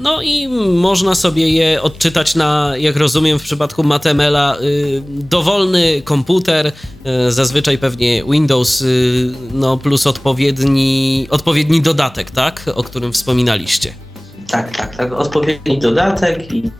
No i można sobie je odczytać na, jak rozumiem w przypadku Matemela, y, dowolny komputer, y, zazwyczaj pewnie Windows, y, no plus odpowiedni, odpowiedni dodatek, tak? O którym wspominaliście. Tak, tak, tak. Odpowiedni dodatek i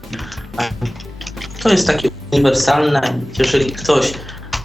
to jest takie uniwersalne. Jeżeli ktoś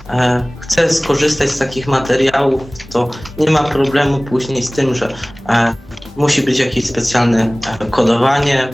e, chce skorzystać z takich materiałów, to nie ma problemu później z tym, że e, musi być jakieś specjalne e, kodowanie,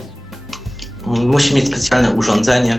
musi mieć specjalne urządzenie.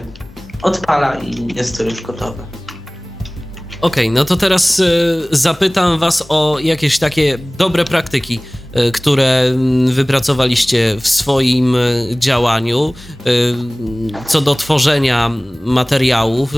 Odpala i jest to już gotowe. Okej, okay, no to teraz zapytam Was o jakieś takie dobre praktyki E, które wypracowaliście w swoim e, działaniu e, co do tworzenia materiałów.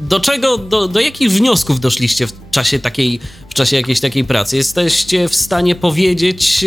Do czego, do, do jakich wniosków doszliście w czasie takiej, w czasie jakiejś takiej pracy? Jesteście w stanie powiedzieć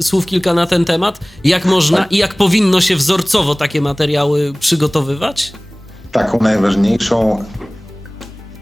słów kilka na ten temat? Jak można i jak powinno się wzorcowo takie materiały przygotowywać? Taką najważniejszą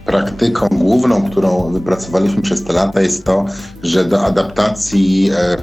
praktyką główną, którą wypracowaliśmy przez te lata jest to, że do adaptacji e,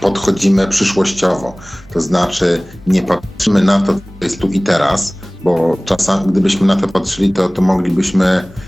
podchodzimy przyszłościowo. To znaczy nie patrzymy na to, co jest tu i teraz, bo czasami gdybyśmy na to patrzyli, to, to moglibyśmy e,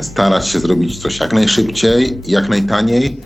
starać się zrobić coś jak najszybciej, jak najtaniej,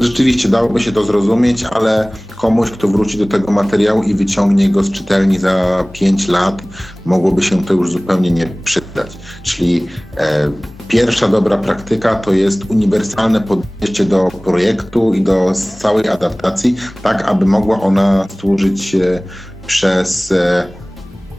rzeczywiście dałoby się to zrozumieć, ale komuś, kto wróci do tego materiału i wyciągnie go z czytelni za 5 lat, mogłoby się to już zupełnie nie przydać. Czyli e, pierwsza dobra praktyka to jest uniwersalne podejście do projektu i do całej adaptacji, tak aby mogła ona służyć e, przez e,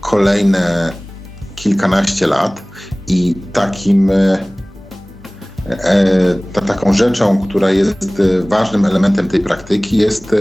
kolejne kilkanaście lat i takim e, E, ta, taką rzeczą, która jest e, ważnym elementem tej praktyki, jest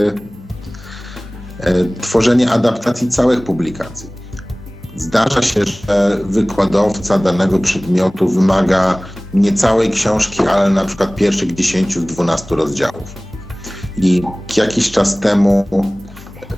tworzenie adaptacji całych publikacji. Zdarza się, że wykładowca danego przedmiotu wymaga nie całej książki, ale na przykład pierwszych 10 z 12 rozdziałów. I jakiś czas temu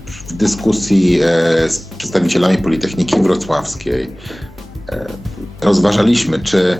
w dyskusji z przedstawicielami Politechniki Wrocławskiej rozważaliśmy, czy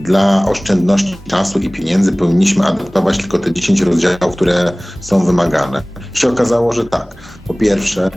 dla oszczędności czasu i pieniędzy powinniśmy adaptować tylko te 10 rozdziałów, które są wymagane. I się okazało, że tak. Po pierwsze,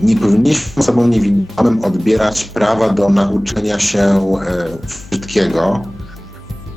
nie powinniśmy osobom niewidomym odbierać prawa do nauczenia się e, wszystkiego,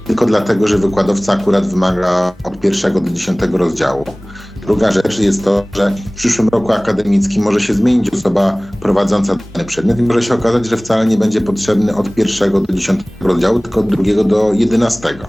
tylko dlatego, że wykładowca akurat wymaga od pierwszego do dziesiątego rozdziału. Druga rzecz jest to, że w przyszłym roku akademickim może się zmienić osoba prowadząca dany przedmiot i może się okazać, że wcale nie będzie potrzebny od pierwszego do dziesiątego rozdziału, tylko od drugiego do jedenastego.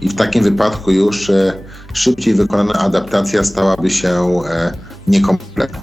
I w takim wypadku już e, szybciej wykonana adaptacja stałaby się e, niekompletna.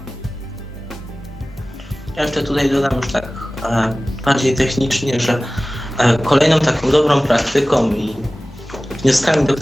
Ja jeszcze tutaj dodam już tak e, bardziej technicznie, że e, kolejną taką dobrą praktyką i wnioskami, do,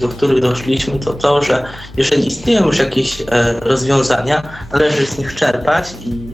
do których doszliśmy, to to, że jeżeli istnieją już jakieś e, rozwiązania, należy z nich czerpać i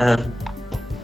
e,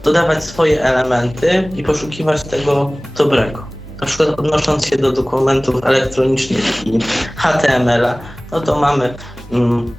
dodawać swoje elementy i poszukiwać tego dobrego. Na przykład odnosząc się do dokumentów elektronicznych i HTML-a, no to mamy mm,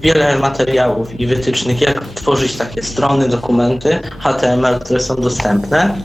wiele materiałów i wytycznych, jak tworzyć takie strony, dokumenty HTML, które są dostępne.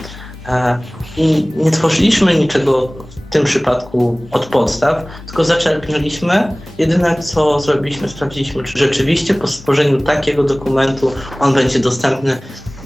E, I nie tworzyliśmy niczego tym przypadku od podstaw, tylko zaczerpnęliśmy. Jedyne co zrobiliśmy, sprawdziliśmy, czy rzeczywiście po stworzeniu takiego dokumentu on będzie dostępny,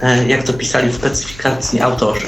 e, jak to pisali w specyfikacji autorzy.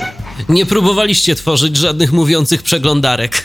Nie próbowaliście tworzyć żadnych mówiących przeglądarek.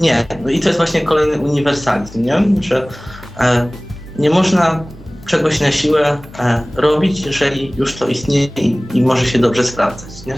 Nie, no i to jest właśnie kolejny uniwersalizm, nie? że e, nie można czegoś na siłę e, robić, jeżeli już to istnieje i, i może się dobrze sprawdzać. Nie?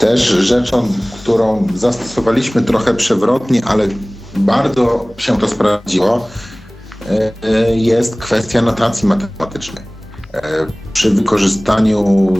Też rzeczą, którą zastosowaliśmy trochę przewrotnie, ale bardzo się to sprawdziło, e, e, jest kwestia notacji matematycznej. Przy wykorzystaniu,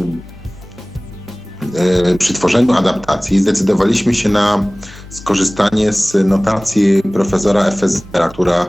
przy tworzeniu adaptacji zdecydowaliśmy się na skorzystanie z notacji profesora Efezera, która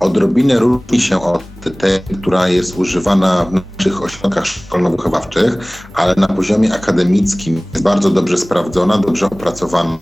odrobinę różni się od tej, która jest używana w naszych ośrodkach szkolno-wychowawczych, ale na poziomie akademickim jest bardzo dobrze sprawdzona, dobrze opracowana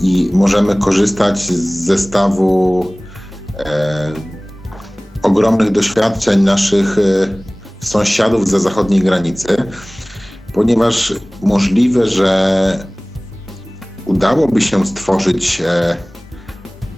i możemy korzystać z zestawu e, ogromnych doświadczeń naszych e, sąsiadów za zachodniej granicy, ponieważ możliwe, że udałoby się stworzyć e,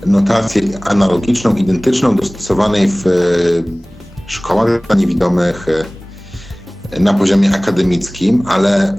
notację analogiczną, identyczną, dostosowanej w szkołach dla niewidomych na poziomie akademickim, ale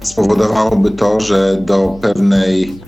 spowodowałoby to, że do pewnej,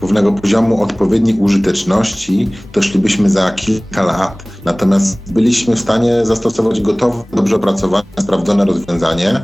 pewnego poziomu odpowiedniej użyteczności doszlibyśmy za kilka lat. Natomiast byliśmy w stanie zastosować gotowe, dobrze opracowane, sprawdzone rozwiązanie,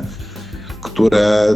które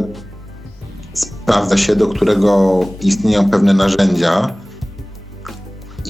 sprawdza się, do którego istnieją pewne narzędzia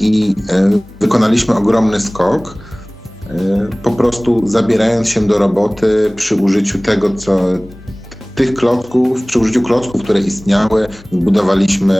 i e, wykonaliśmy ogromny skok, e, po prostu zabierając się do roboty przy użyciu tego, co tych klocków, przy użyciu klocków, które istniały, zbudowaliśmy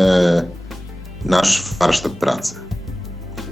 nasz warsztat pracy.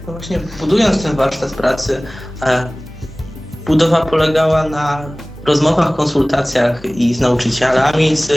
Właśnie budując ten warsztat pracy, e, budowa polegała na rozmowach, konsultacjach i z nauczycielami, z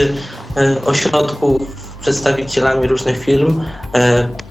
ośrodków, przedstawicielami różnych firm,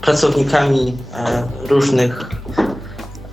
pracownikami różnych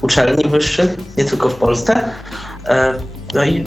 uczelni wyższych, nie tylko w Polsce. No i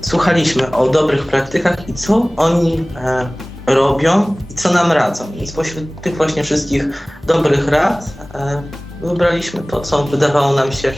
słuchaliśmy o dobrych praktykach i co oni e, robią i co nam radzą. I spośród tych właśnie wszystkich dobrych rad e, wybraliśmy to, co wydawało nam się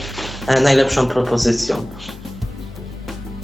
e, najlepszą propozycją.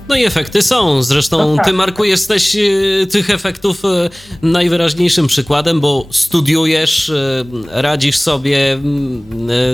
No i efekty są. Zresztą no tak. ty, Marku, jesteś e, tych efektów e, najwyraźniejszym przykładem, bo studiujesz, e, radzisz sobie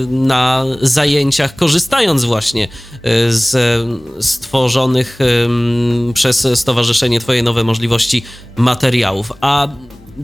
na zajęciach, korzystając właśnie z stworzonych przez Stowarzyszenie Twoje Nowe Możliwości materiałów. A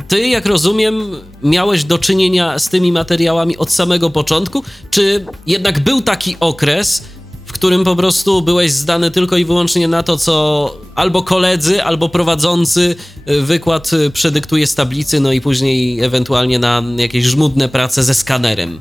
ty, jak rozumiem, miałeś do czynienia z tymi materiałami od samego początku, czy jednak był taki okres, w którym po prostu byłeś zdany tylko i wyłącznie na to, co albo koledzy, albo prowadzący y, wykład y, przedyktuje z tablicy, no i później ewentualnie na jakieś żmudne prace ze skanerem.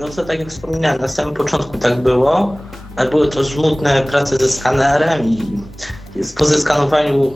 No to tak jak wspominałem, na samym początku tak było. Były to żmudne prace ze skanerem i po zeskanowaniu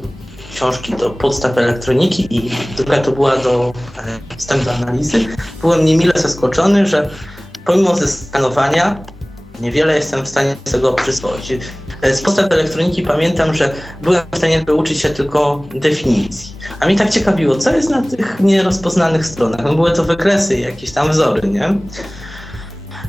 książki do podstaw elektroniki i druga to była do e, wstępu analizy, byłem niemile zaskoczony, że pomimo zeskanowania Niewiele jestem w stanie z tego przyswoić. Z podstaw elektroniki pamiętam, że byłem w stanie uczyć się tylko definicji. A mnie tak ciekawiło, co jest na tych nierozpoznanych stronach. No były to wykresy, jakieś tam wzory, nie?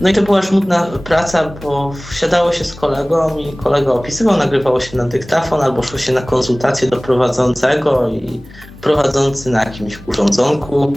No i to była żmudna praca, bo wsiadało się z kolegą i kolega opisywał, nagrywało się na dyktafon albo szło się na konsultację do prowadzącego i prowadzący na jakimś urządzonku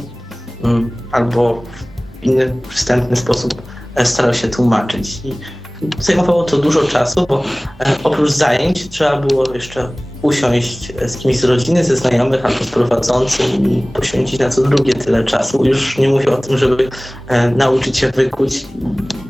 mm, albo w inny przystępny sposób starał się tłumaczyć. I zajmowało to dużo czasu, bo e, oprócz zajęć trzeba było jeszcze usiąść z kimś z rodziny, ze znajomych albo z prowadzącym i poświęcić na co drugie tyle czasu. Już nie mówię o tym, żeby e, nauczyć się wykuć i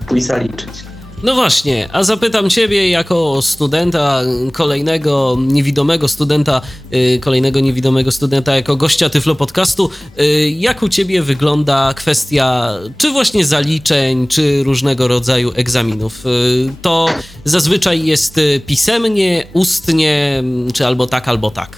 pójść zaliczyć. No właśnie, a zapytam Ciebie jako studenta, kolejnego niewidomego studenta, yy, kolejnego niewidomego studenta, jako gościa Tyflo Podcastu, yy, jak u Ciebie wygląda kwestia czy właśnie zaliczeń, czy różnego rodzaju egzaminów? Yy, to zazwyczaj jest pisemnie, ustnie, czy albo tak, albo tak?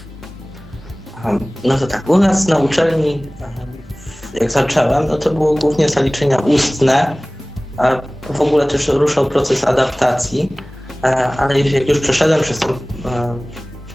No to tak, u nas na uczelni, jak zacząłem, no to było głównie zaliczenia ustne, w ogóle też ruszał proces adaptacji, e, ale jak już przeszedłem przez ten e,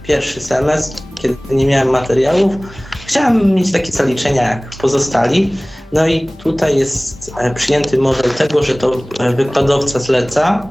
pierwszy semestr, kiedy nie miałem materiałów, chciałem mieć takie zaliczenia jak pozostali. No i tutaj jest e, przyjęty model tego, że to wykładowca zleca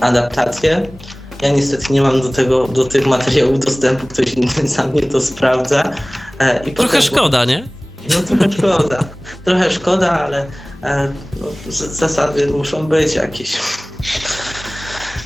adaptację. Ja niestety nie mam do, tego, do tych materiałów dostępu, ktoś inny za mnie to sprawdza. I trochę potem, szkoda, nie? No trochę szkoda. Trochę szkoda, ale zasady muszą być jakieś.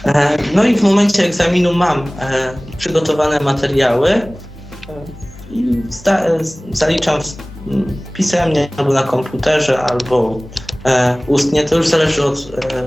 E, no i w momencie egzaminu mam e, przygotowane materiały i zaliczam pisemnie albo na komputerze, albo ustnie. To już zależy od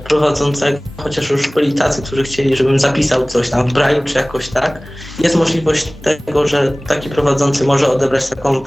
prowadzącego, chociaż już byli tacy, którzy chcieli, żebym zapisał coś tam w braju czy jakoś tak. Jest możliwość tego, że taki prowadzący może odebrać taką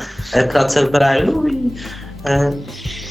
pracę w braju i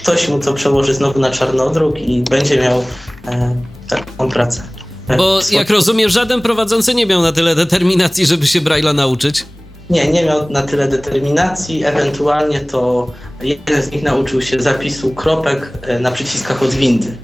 coś mu to przełoży znowu na czarnodruk i będzie miał e, taką pracę. E, Bo jak rozumiem, żaden prowadzący nie miał na tyle determinacji, żeby się Braille'a nauczyć. Nie, nie miał na tyle determinacji. Ewentualnie to jeden z nich nauczył się zapisu kropek e, na przyciskach od windy.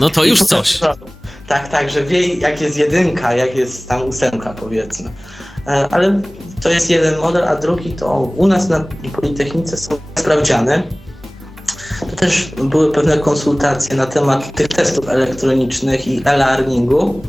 No to już coś. Tak, tak, że wie jak jest jedynka, jak jest tam ósemka powiedzmy. E, ale to jest jeden model, a drugi to u nas na Politechnice są sprawdziane to też były pewne konsultacje na temat tych testów elektronicznych i e-learningu.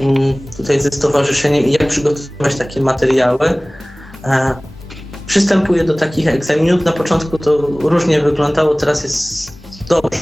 mm, tutaj ze stowarzyszeniem i jak przygotować takie materiały. E, przystępuję do takich egzaminów. Na początku to różnie wyglądało, teraz jest dobrze,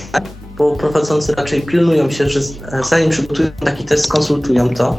bo prowadzący raczej pilnują się, że zanim przygotują taki test, konsultują to.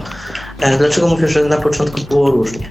E, dlaczego mówię, że na początku było różnie?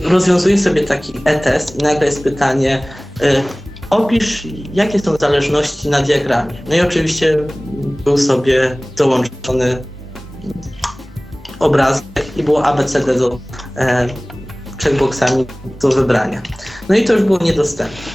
Rozwiązuję sobie taki e-test i nagle jest pytanie, e, opisz, jakie są zależności na diagramie. No i oczywiście był sobie dołączony obrazek i było ABCD do e, checkboxami do wybrania. No i to już było niedostępne.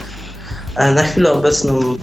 E, na chwilę obecną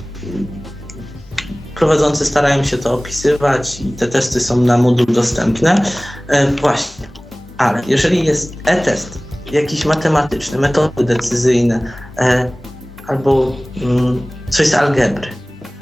prowadzący starają się to opisywać i te testy są na Moodle dostępne. E, właśnie, ale jeżeli jest e-test, jakiś matematyczny, metody decyzyjne e, albo mm, coś z algebry,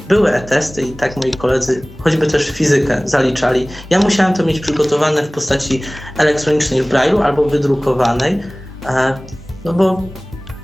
były e-testy i tak moi koledzy, choćby też fizykę zaliczali. Ja musiałem to mieć przygotowane w postaci elektronicznej w Braille'u albo wydrukowanej, e, no bo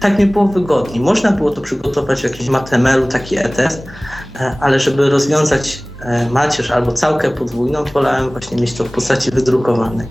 tak mi było wygodniej. Można było to przygotować w jakimś MATML-u, taki e-test, e, ale żeby rozwiązać e, macierz albo całkę podwójną, wolałem właśnie mieć to w postaci wydrukowanej.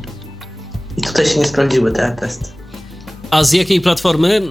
I tutaj się nie sprawdziły te e-testy. A z jakiej platformy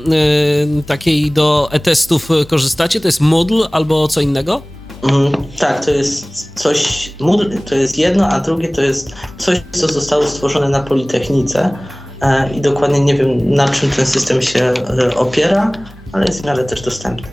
yy, takiej do e-testów korzystacie? To jest Moodle albo co innego? Mm, tak, to jest coś, Moodle to jest jedno, a drugie to jest coś, co zostało stworzone na Politechnice e, i dokładnie nie wiem na czym ten system się e, opiera, ale jest w miarę też dostępny.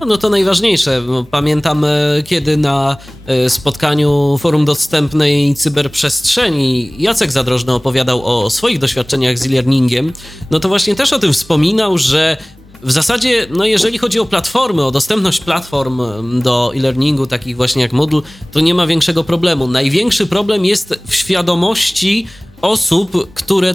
No, no to najważniejsze. Pamiętam, e, kiedy na e, spotkaniu Forum Dostępnej Cyberprzestrzeni Jacek Zadrożny opowiadał o swoich doświadczeniach z e-learningiem, no to właśnie też o tym wspominał, że w zasadzie, no jeżeli chodzi o platformy, o dostępność platform do e-learningu, takich właśnie jak Moodle, to nie ma większego problemu. Największy problem jest w świadomości osób, które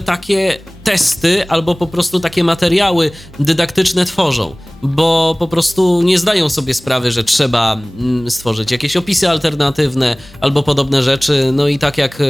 takie testy albo po prostu takie materiały dydaktyczne tworzą, bo po prostu nie zdają sobie sprawy, że trzeba mm, stworzyć jakieś opisy alternatywne albo podobne rzeczy. No i tak jak y,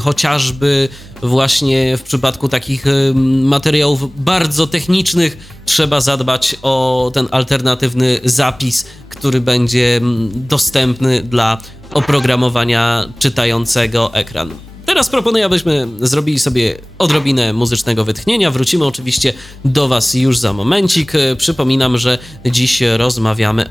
chociażby właśnie w przypadku takich y, materiałów bardzo technicznych trzeba zadbać o ten alternatywny zapis, który będzie mm, dostępny dla oprogramowania czytającego ekran. Teraz proponuję, abyśmy zrobili sobie odrobinę muzycznego wytchnienia. Wrócimy oczywiście do Was już za momencik. Przypominam, że dziś rozmawiamy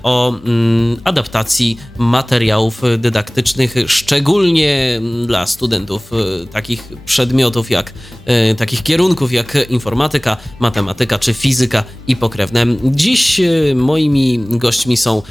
o mm, adaptacji materiałów dydaktycznych, szczególnie dla studentów e, takich przedmiotów jak e, takich kierunków jak informatyka, matematyka czy fizyka i pokrewne. Dziś e, moimi gośćmi są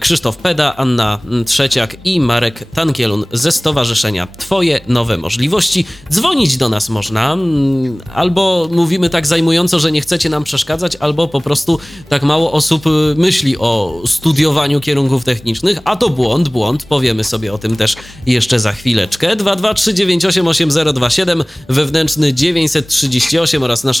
Krzysztof Peda, Anna Trzeciak i Marek Tankielun ze Stowarzyszenia Twoje Nowe Możliwości możliwości. Dzwonić do nas można, mm, albo mówimy tak zajmująco, że nie chcecie nam przeszkadzać, albo po prostu tak mało osób y, myśli o studiowaniu kierunków technicznych, a to błąd, błąd, powiemy sobie o tym też jeszcze za chwileczkę. 223988027, wewnętrzny 938 oraz nasz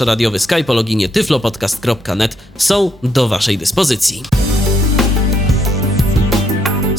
radiowy Skype o loginie tyflopodcast.net są do Waszej dyspozycji.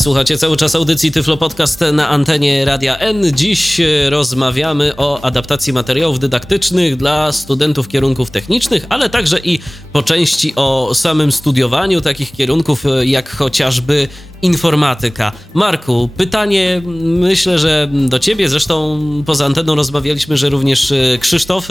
Słuchacie cały czas audycji Tyflo Podcast na antenie Radia N. Dziś e, rozmawiamy o adaptacji materiałów dydaktycznych dla studentów kierunków technicznych, ale także i po części o samym studiowaniu takich kierunków e, jak chociażby informatyka. Marku, pytanie myślę, że do ciebie, zresztą poza anteną rozmawialiśmy, że również e, Krzysztof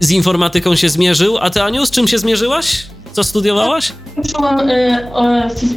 z informatyką się zmierzył, a ty Aniu, z czym się zmierzyłaś? Co studiowałaś? Uczyłam y,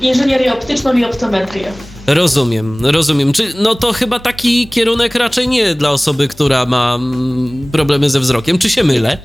inżynierię optyczną i optometrię. Rozumiem, rozumiem. Czy, no to chyba taki kierunek raczej nie dla osoby, która ma mm, problemy ze wzrokiem. Czy się mylę?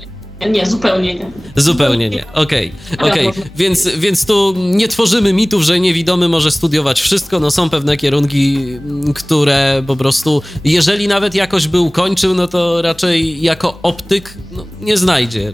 Nie, zupełnie nie. Zupełnie nie. Okej, okay. Okay. Więc, więc tu nie tworzymy mitów, że niewidomy może studiować wszystko. No są pewne kierunki, mm, które po prostu, jeżeli nawet jakoś by ukończył, no to raczej jako optyk no, nie znajdzie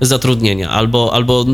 zatrudnienia, albo, albo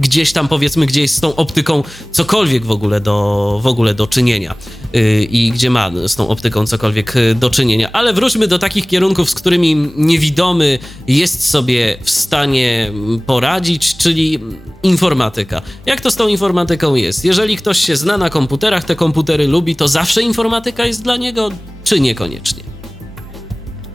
gdzieś tam powiedzmy, gdzie jest z tą optyką cokolwiek w ogóle do, w ogóle do czynienia y, i gdzie ma z tą optyką cokolwiek y, do czynienia. Ale wróćmy do takich kierunków, z którymi niewidomy jest sobie w stanie poradzić, czyli informatyka. Jak to z tą informatyką jest? Jeżeli ktoś się zna na komputerach, te komputery lubi, to zawsze informatyka jest dla niego, czy niekoniecznie?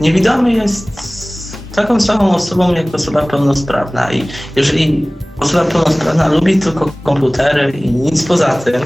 Niewidomy jest taką samą osobą jak osoba pełnosprawna. I jeżeli osoba pełnosprawna lubi tylko komputery i nic poza tym,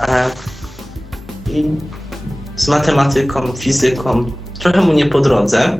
e, i z matematyką, fizyką trochę mu nie po drodze,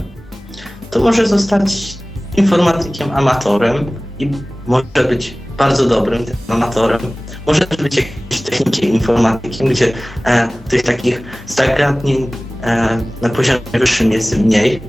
to może zostać informatykiem amatorem i może być bardzo dobrym amatorem. Może też być jakimś technikiem informatykiem, gdzie e, tych takich zagadnień e, na poziomie wyższym jest mniej,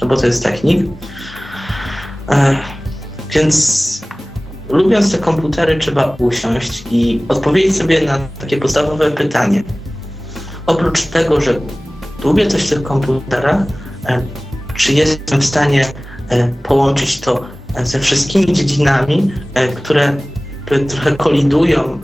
no bo to jest technik. E, więc lubiąc te komputery trzeba usiąść i odpowiedzieć sobie na takie podstawowe pytanie. Oprócz tego, że lubię coś w tych komputerach, e, czy jestem w stanie e, połączyć to ze wszystkimi dziedzinami, które trochę kolidują,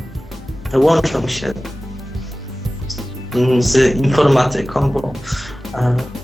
łączą się z informatyką, bo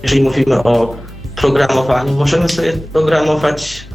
jeżeli mówimy o programowaniu, możemy sobie programować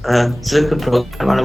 zwykły program, ale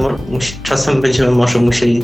czasem będziemy może musieli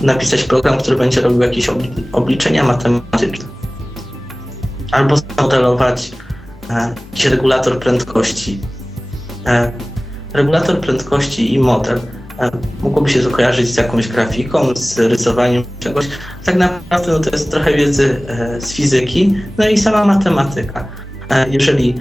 napisać program, który będzie robił jakieś obliczenia matematyczne. Albo zmodelować e, jakiś regulator prędkości. E, regulator prędkości i model e, mogłoby się to kojarzyć z jakąś grafiką, z rysowaniem czegoś. Tak naprawdę no, to jest trochę wiedzy z fizyki, no i sama matematyka. Jeżeli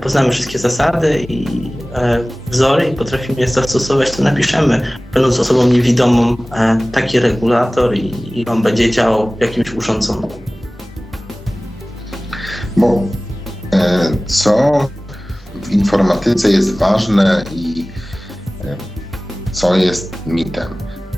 poznamy wszystkie zasady i wzory i potrafimy je zastosować, to napiszemy, będąc osobą niewidomą, taki regulator i, i on będzie działał jakimś urządzeniu. Bo e, co w informatyce jest ważne i e, co jest mitem?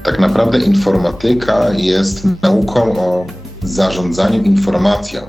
Tak naprawdę informatyka jest nauką o zarządzaniu informacją.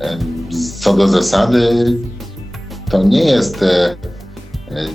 E, co do zasady, to nie jest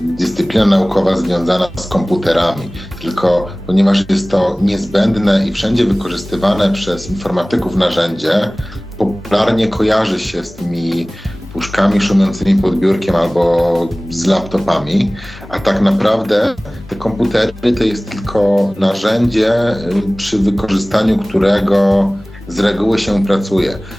dyscyplina naukowa związana z komputerami, tylko ponieważ jest to niezbędne i wszędzie wykorzystywane przez informatyków narzędzie, popularnie kojarzy się z tymi puszkami szumiącymi pod biurkiem albo z laptopami, a tak naprawdę te komputery to jest tylko narzędzie, y, przy wykorzystaniu którego z reguły się pracuje.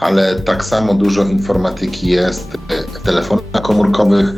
Ale tak samo dużo informatyki jest w telefonach komórkowych,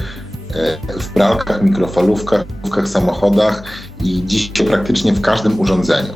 y, w pralkach, mikrofalówkach, samochodach i dziś praktycznie w każdym urządzeniu.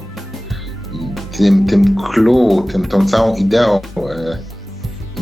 Tym, tym clue, tym, tą całą ideą e,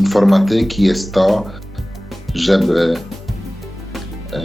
informatyki jest to, żeby e,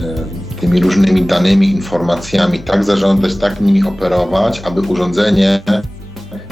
tymi różnymi danymi, informacjami tak zarządzać, tak nimi operować, aby urządzenie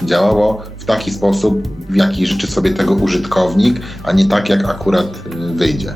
działało w taki sposób, w jaki życzy sobie tego użytkownik, a nie tak, jak akurat e, wyjdzie.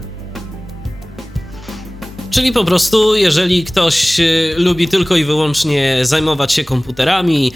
Czyli po prostu, jeżeli ktoś y, lubi tylko i wyłącznie zajmować się komputerami,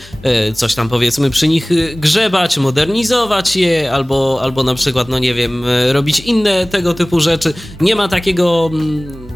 y, coś tam powiedzmy przy nich y, grzebać, modernizować je, albo, albo na przykład, no nie wiem, robić inne tego typu rzeczy, nie ma takiego mm,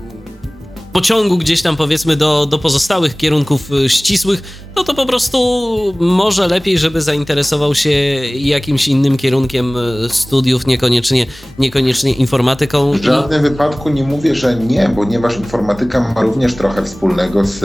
pociągu gdzieś tam powiedzmy do, do pozostałych kierunków y, ścisłych, no to po prostu może lepiej, żeby zainteresował się jakimś innym kierunkiem y, studiów, niekoniecznie, niekoniecznie informatyką. W żadnym wypadku nie mówię, że nie, ponieważ informatyka ma również trochę wspólnego z,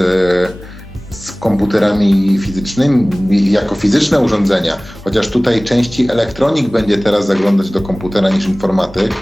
z komputerami fizycznymi, jako fizyczne urządzenia, chociaż tutaj części elektronik będzie teraz zaglądać do komputera niż informatyk.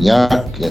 Ja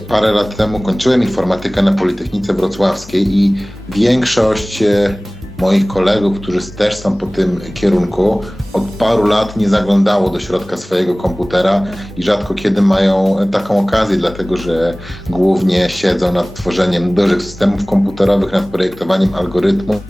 parę lat temu kończyłem informatykę na Politechnice Wrocławskiej i większość e, moich kolegów, którzy też są po tym kierunku, od paru lat nie zaglądało do środka swojego komputera i rzadko kiedy mają taką okazję, dlatego że głównie siedzą nad tworzeniem dużych systemów komputerowych, nad projektowaniem algorytmów,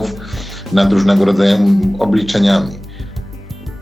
nad różnego rodzaju obliczeniami.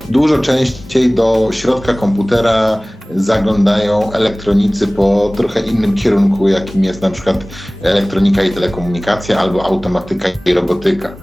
Dużo częściej do środka komputera zaglądają elektronicy po trochę innym kierunku, jakim jest na przykład elektronika i telekomunikacja albo automatyka i robotyka.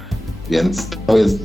Więc to jest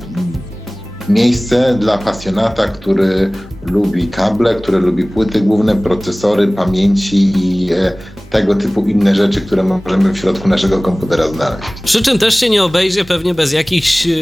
miejsce dla pasjonata, który lubi kable, który lubi płyty główne, procesory, pamięci i e, tego typu inne rzeczy, które możemy w środku naszego komputera znaleźć. Przy czym też się nie obejdzie pewnie bez jakichś yy,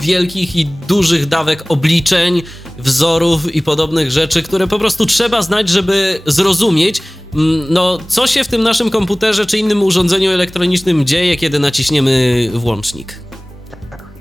wielkich i dużych dawek obliczeń, wzorów i podobnych rzeczy, które po prostu trzeba znać, żeby zrozumieć, mm, no, co się w tym naszym komputerze czy innym urządzeniu elektronicznym dzieje, kiedy naciśniemy włącznik.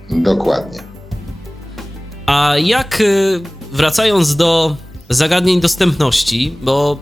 Dokładnie. A jak, y, wracając do zagadnień dostępności, bo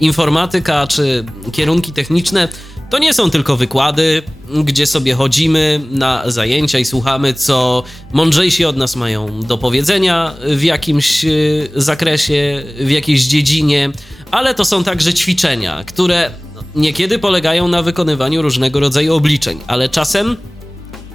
informatyka czy kierunki techniczne to nie są tylko wykłady, gdzie sobie chodzimy na zajęcia i słuchamy, co mądrzejsi od nas mają do powiedzenia w jakimś y, zakresie, w jakiejś dziedzinie, ale to są także ćwiczenia, które niekiedy polegają na wykonywaniu różnego rodzaju obliczeń, ale czasem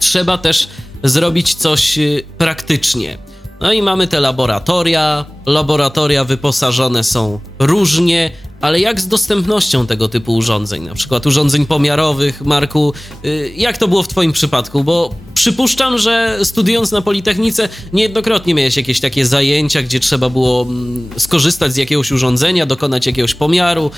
trzeba też zrobić coś y, praktycznie. No i mamy te laboratoria. Laboratoria wyposażone są różnie, ale jak z dostępnością tego typu urządzeń, na przykład urządzeń pomiarowych, Marku, y, jak to było w Twoim przypadku? Bo przypuszczam, że studiując na Politechnice niejednokrotnie miałeś jakieś takie zajęcia, gdzie trzeba było mm, skorzystać z jakiegoś urządzenia, dokonać jakiegoś pomiaru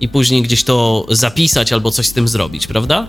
i później gdzieś to zapisać albo coś z tym zrobić, prawda?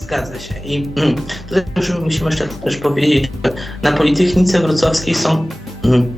Zgadza się. I tutaj musimy jeszcze też powiedzieć, że na Politechnice Wrocławskiej są mm,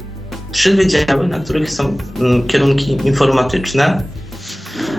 trzy wydziały, na których są mm, kierunki informatyczne.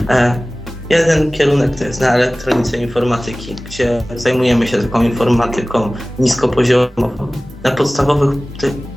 E, jeden kierunek to jest na elektronice informatyki, gdzie zajmujemy się taką informatyką niskopoziomową. Na podstawowych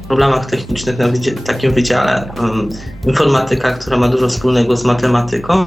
problemach technicznych na takim wydziale um, informatyka, która ma dużo wspólnego z matematyką.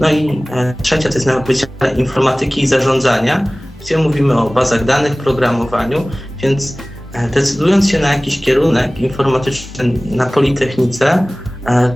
No i e, trzecia to jest na wydziale informatyki i zarządzania, gdzie mówimy o bazach danych, programowaniu, więc e, decydując się na jakiś kierunek informatyczny na Politechnice, e,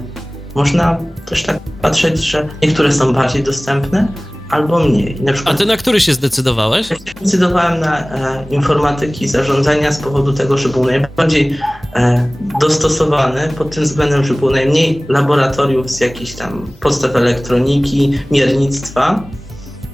można też tak patrzeć, że niektóre są bardziej dostępne, albo mniej. Na przykład, A ty na który się zdecydowałeś? Zdecydowałem na e, informatyki zarządzania z powodu tego, że był najbardziej e, dostosowany pod tym względem, że było najmniej laboratoriów z jakichś tam podstaw elektroniki, miernictwa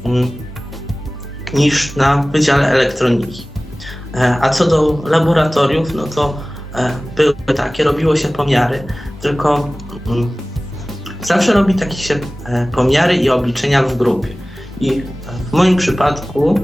mm, niż na Wydziale Elektroniki. E, a co do laboratoriów, no to e, były takie, robiło się pomiary, tylko mm, zawsze robi takie się e, pomiary i obliczenia w grupie. I w moim przypadku,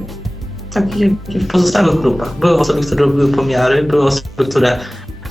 tak jak w pozostałych grupach, były osoby, które robiły pomiary, były osoby, które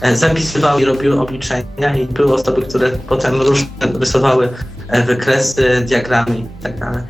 e, zapisywały i robiły obliczenia i były osoby, które potem różne rysowały e, wykresy, diagramy itd. Tak ja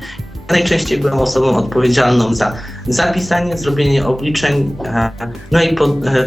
najczęściej byłem osobą odpowiedzialną za zapisanie, zrobienie obliczeń, no i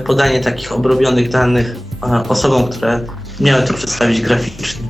podanie takich obrobionych danych osobom, które miały to przedstawić graficznie.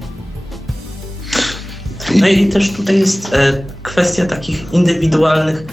No i też tutaj jest e, kwestia takich indywidualnych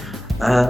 e,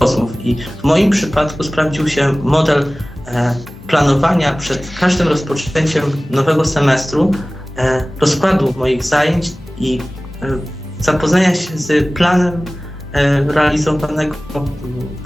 rozmów. I w moim przypadku sprawdził się model e, planowania przed każdym rozpoczęciem nowego semestru, e, rozkładu moich zajęć i e, zapoznania się z planem e, realizowanego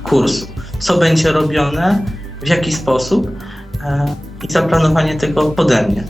kursu. Co będzie robione, w jaki sposób i zaplanowanie tego pode mnie.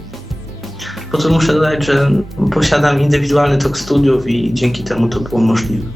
Po co muszę dodać, że posiadam indywidualny tok studiów i dzięki temu to było możliwe.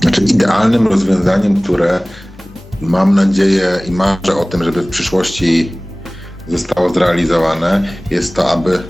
Znaczy idealnym rozwiązaniem, które mam nadzieję i marzę o tym, żeby w przyszłości zostało zrealizowane, jest to, aby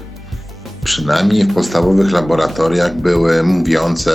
przynajmniej w podstawowych laboratoriach były mówiące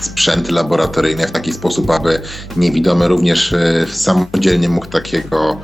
sprzęty laboratoryjne w taki sposób, aby niewidomy również e, samodzielnie mógł takiego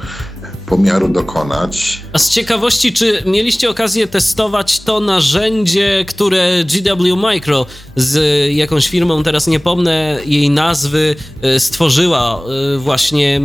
pomiaru dokonać. A z ciekawości, czy mieliście okazję testować to narzędzie, które GW Micro z jakąś firmą, teraz nie pomnę jej nazwy, e, stworzyła e, właśnie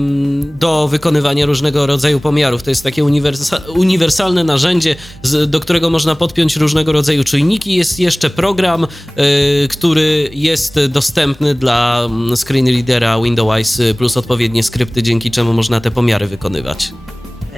do wykonywania różnego rodzaju pomiarów. To jest takie uniwersa uniwersalne narzędzie, do którego można podpiąć różnego rodzaju czujniki. Jest jeszcze program, e, który jest dostępny dla screen readera Windows plus odpowiednie skrypty, dzięki czemu można te pomiary wykonywać.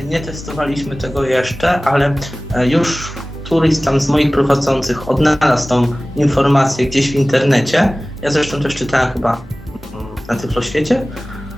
Nie testowaliśmy tego jeszcze, ale e, już któryś tam z moich prowadzących odnalazł tą informację gdzieś w internecie. Ja zresztą też czytałem chyba mm, na Tyfloświecie.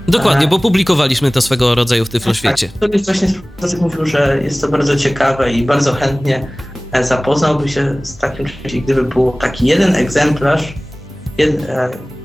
Dokładnie, e, bo publikowaliśmy to swego rodzaju w Tyfloświecie. Tak, ktoś właśnie z mówił, że jest to bardzo ciekawe i bardzo chętnie e, zapoznałby się z takim czymś, gdyby był taki jeden egzemplarz,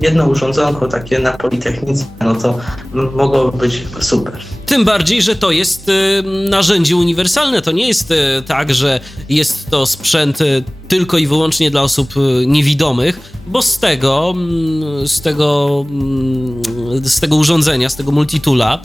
jedno urządzonko takie na Politechnice, no to mogłoby być super. Tym bardziej, że to jest y, narzędzie uniwersalne. To nie jest y, tak, że jest to sprzęt y, tylko i wyłącznie dla osób niewidomych, bo z tego, mm, z tego, mm, z tego urządzenia, z tego multitula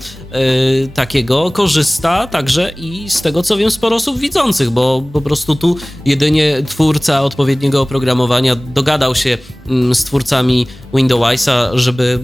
takiego korzysta także i z tego co wiem sporo osób widzących, bo po prostu tu jedynie twórca odpowiedniego oprogramowania dogadał się mm, z twórcami Windowsa, żeby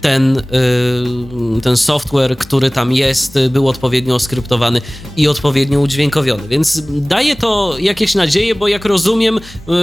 ten, ten software, który tam jest, był odpowiednio skryptowany i odpowiednio udźwiękowiony. Więc daje to jakieś nadzieje, bo jak rozumiem,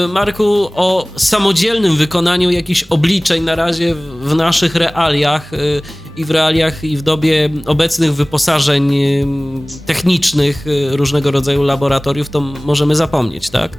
Marku, o samodzielnym wykonaniu jakichś obliczeń na razie w naszych realiach i w realiach i w dobie obecnych wyposażeń technicznych różnego rodzaju laboratoriów, to możemy zapomnieć, tak?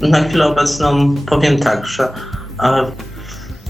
Na chwilę obecną powiem tak, że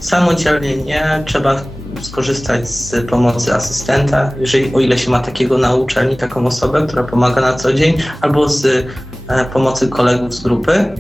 samodzielnie nie, trzeba skorzystać z pomocy asystenta, jeżeli, o ile się ma takiego na uczelni, taką osobę, która pomaga na co dzień, albo z e, pomocy kolegów z grupy. E,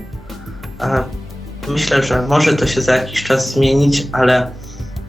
myślę, że może to się za jakiś czas zmienić, ale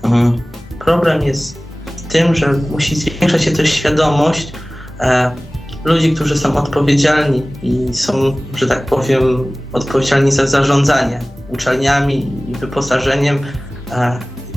mm, problem jest w tym, że musi zwiększać się też świadomość e, ludzi, którzy są odpowiedzialni i są, że tak powiem, odpowiedzialni za zarządzanie uczelniami i wyposażeniem,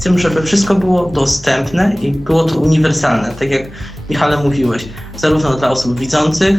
tym, żeby wszystko było dostępne i było to uniwersalne, tak jak Michale mówiłeś, zarówno dla osób widzących,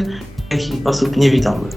jak i osób niewidomych.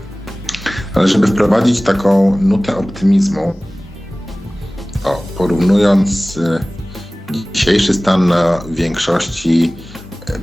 Ale żeby wprowadzić taką nutę optymizmu, o, porównując y, dzisiejszy stan na większości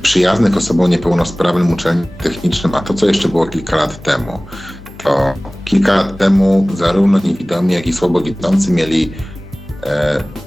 przyjaznych osobom niepełnosprawnym uczelni technicznym, a to, co jeszcze było kilka lat temu, to kilka lat temu zarówno niewidomi, jak i słabowidzący mieli e,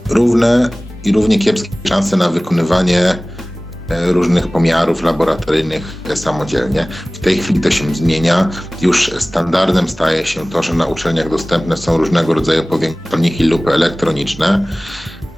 równe i równie kiepskie szanse na wykonywanie e, różnych pomiarów laboratoryjnych samodzielnie. W tej chwili to się zmienia. Już standardem staje się to, że na uczelniach dostępne są różnego rodzaju powiększalniki lub elektroniczne.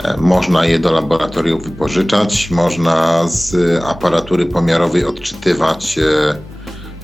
E, można je do laboratoriów wypożyczać, można z aparatury pomiarowej odczytywać e,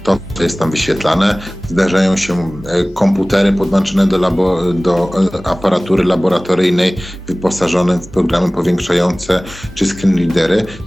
to, co jest tam wyświetlane. Zdarzają się e, komputery podłączone do, labo, do aparatury laboratoryjnej wyposażone w programy powiększające czy screen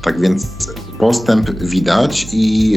Tak więc postęp widać i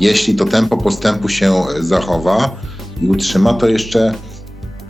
jeśli to tempo postępu się zachowa i utrzyma, to jeszcze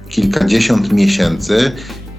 kilkadziesiąt miesięcy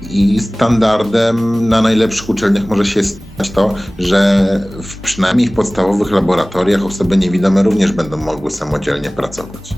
i standardem na najlepszych uczelniach może się stać to, że w przynajmniej w podstawowych laboratoriach osoby niewidome również będą mogły samodzielnie pracować.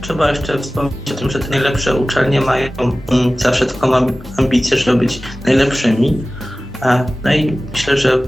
Trzeba jeszcze wspomnieć o tym, że te najlepsze uczelnie mają zawsze taką ambicję, żeby być najlepszymi. No i myślę, że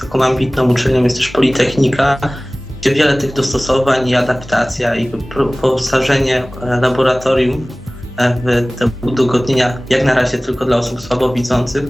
taką ambitną uczelnią jest też Politechnika, gdzie wiele tych dostosowań i adaptacja i wyposażenie e, laboratorium E, w te udogodnienia, jak na razie tylko dla osób słabowidzących,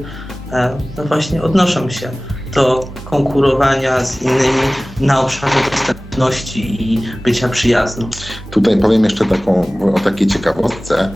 e, no właśnie odnoszą się do konkurowania z innymi na obszarze dostępności i bycia przyjazną. Tutaj powiem jeszcze taką, o takiej ciekawostce,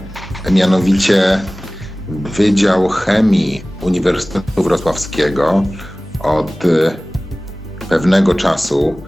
mianowicie Wydział Chemii Uniwersytetu Wrocławskiego od e, pewnego czasu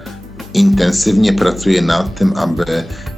intensywnie pracuje nad tym, aby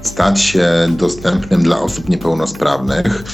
stać się dostępnym dla osób niepełnosprawnych.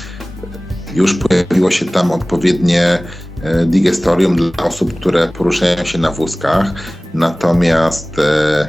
Już pojawiło się tam odpowiednie e, digestorium dla osób, które poruszają się na wózkach, natomiast e,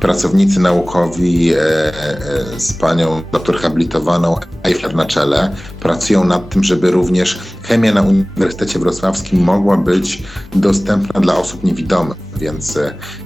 pracownicy naukowi e, z panią doktor habilitowaną Eichler na czele pracują nad tym, żeby również chemia na Uniwersytecie Wrocławskim mogła być dostępna dla osób niewidomych. Więc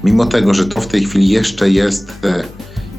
mimo tego, że to w tej chwili jeszcze jest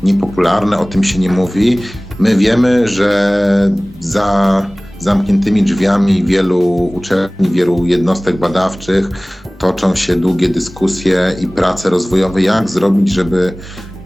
niepopularne, o tym się nie mówi. My wiemy, że za zamkniętymi drzwiami wielu uczelni, wielu jednostek badawczych toczą się długie dyskusje i prace rozwojowe, jak zrobić, żeby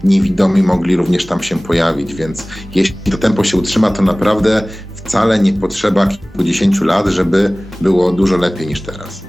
niewidomi mogli również tam się pojawić. Więc jeśli to tempo się utrzyma, to naprawdę wcale nie potrzeba kilkudziesięciu lat, żeby było dużo lepiej niż teraz.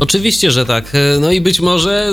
Oczywiście, że tak. No i być może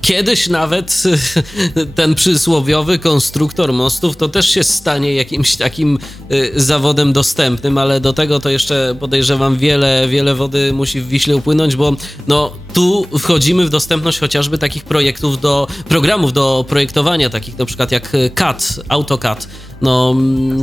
kiedyś nawet ten przysłowiowy konstruktor mostów to też się stanie jakimś takim y, zawodem dostępnym, ale do tego to jeszcze podejrzewam wiele, wiele wody musi w Wiśle upłynąć, bo no tu wchodzimy w dostępność chociażby takich projektów do programów do projektowania, takich na przykład jak CAD, AutoCAD, no,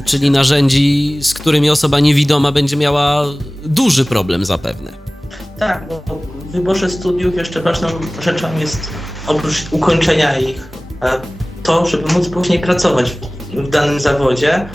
czyli narzędzi, z którymi osoba niewidoma będzie miała duży problem zapewne. Tak, bo w wyborze studiów jeszcze ważną rzeczą jest oprócz ukończenia ich e, to, żeby móc później pracować w danym zawodzie.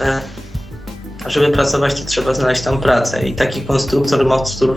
E, żeby pracować, to trzeba znaleźć tam pracę. I taki konstruktor mostów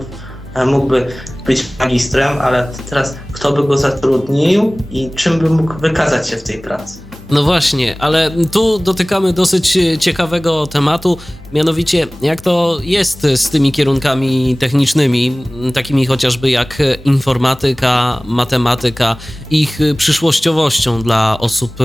e, mógłby być magistrem, ale teraz kto by go zatrudnił i czym by mógł wykazać się w tej pracy? No właśnie, ale tu dotykamy dosyć ciekawego tematu, mianowicie jak to jest z tymi kierunkami technicznymi, takimi chociażby jak informatyka, matematyka, ich przyszłościowością dla osób y,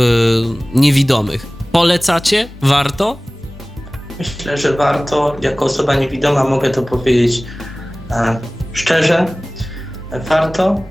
niewidomych. Polecacie? Warto? Myślę, że warto. Jako osoba niewidoma mogę to powiedzieć e, szczerze. Warto,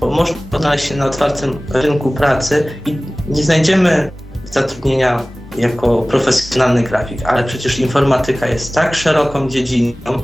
można odnaleźć się na otwartym rynku pracy i nie znajdziemy zatrudnienia jako profesjonalny grafik, ale przecież informatyka jest tak szeroką dziedziną,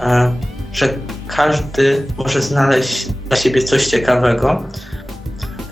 e, że każdy może znaleźć dla siebie coś ciekawego.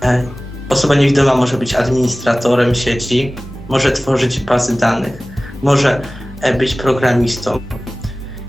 E, osoba niewidoma może być administratorem sieci, może tworzyć bazy danych, może e, być programistą.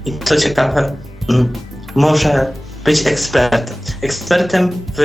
I co ciekawe, mm, może być ekspertem. Ekspertem w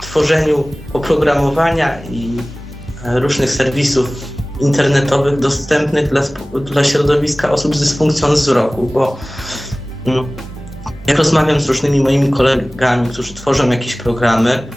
tworzeniu oprogramowania i e, różnych serwisów internetowych dostępnych dla, dla środowiska osób z dysfunkcją wzroku, bo mm, jak rozmawiam z różnymi moimi kolegami, którzy tworzą jakieś programy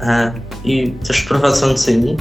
e, i też prowadzącymi,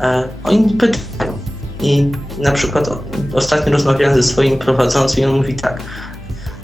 e, oni pytają. I na przykład ostatnio rozmawiałem ze swoim prowadzącym i on mówi tak,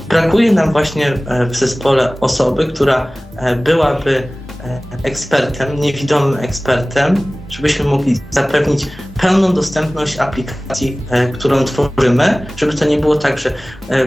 brakuje nam właśnie e, w zespole osoby, która e, byłaby e, ekspertem, niewidomym ekspertem, żebyśmy mogli zapewnić pełną dostępność aplikacji, którą tworzymy, żeby to nie było tak, że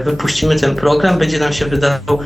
wypuścimy ten program, będzie nam się wydawał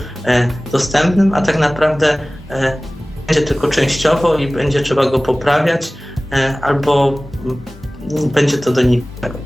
dostępnym, a tak naprawdę będzie tylko częściowo i będzie trzeba go poprawiać, albo będzie to do niczego.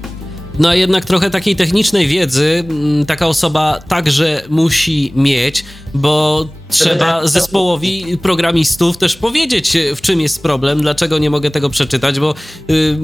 No a jednak trochę takiej technicznej wiedzy mm, taka osoba także musi mieć, bo trzeba zespołowi programistów też powiedzieć, w czym jest problem, dlaczego nie mogę tego przeczytać, bo. Yy,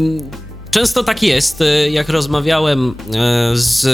Często tak jest, y, jak rozmawiałem y, z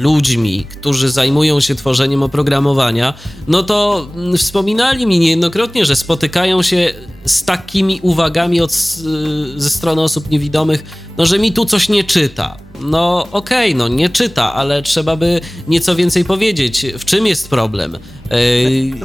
ludźmi, którzy zajmują się tworzeniem oprogramowania, no to mm, wspominali mi niejednokrotnie, że spotykają się z takimi uwagami od, y, ze strony osób niewidomych, no że mi tu coś nie czyta. No okej, okay, no nie czyta, ale trzeba by nieco więcej powiedzieć, w czym jest problem,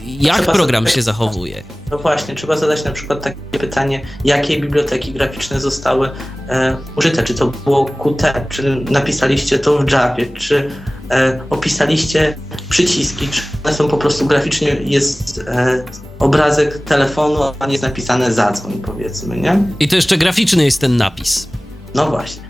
jak program się zachowuje. No właśnie, trzeba zadać na przykład takie pytanie, jakie biblioteki graficzne zostały e, użyte, czy to było Qt, czy napisaliście to w Javie, czy e, opisaliście przyciski, czy one są po prostu graficznie, jest e, obrazek telefonu, a nie jest napisane zadzwoń powiedzmy, nie? I to jeszcze graficzny jest ten napis. No właśnie.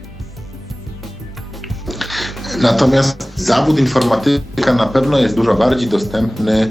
Natomiast zawód informatyka na pewno jest dużo bardziej dostępny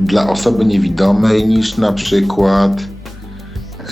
dla osoby niewidomej niż na przykład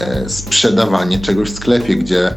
e, sprzedawanie czegoś w sklepie, gdzie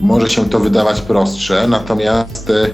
może się to wydawać prostsze, natomiast e,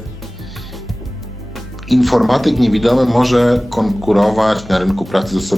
informatyk niewidomy może konkurować na rynku pracy z,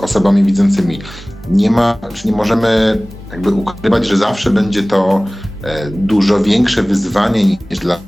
osobami widzącymi. Nie ma, czy nie możemy jakby ukrywać, że zawsze będzie to e, dużo większe wyzwanie niż dla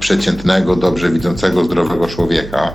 przeciętnego, dobrze widzącego, zdrowego człowieka.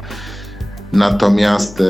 Natomiast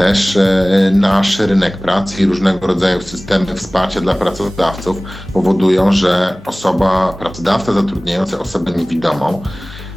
też e, nasz rynek pracy i różnego rodzaju systemy wsparcia dla pracodawców powodują, że osoba, pracodawca zatrudniający osobę niewidomą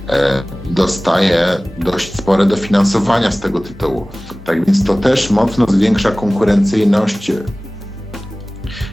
e, dostaje dość spore dofinansowania z tego tytułu. Tak więc to też mocno zwiększa konkurencyjność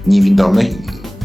niewidomych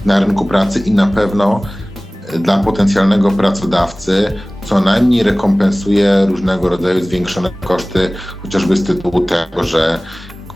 na rynku pracy i na pewno dla potencjalnego pracodawcy co najmniej rekompensuje różnego rodzaju zwiększone koszty, chociażby z tytułu tego, że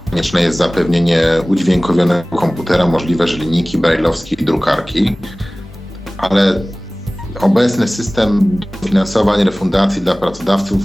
konieczne jest zapewnienie udźwiękowionego komputera, możliwe, że linijki brajlowskie i drukarki, ale obecny system finansowań, refundacji dla pracodawców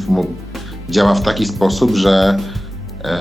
działa w taki sposób, że e,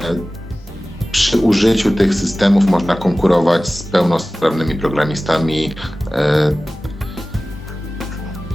przy użyciu tych systemów można konkurować z pełnosprawnymi programistami, e,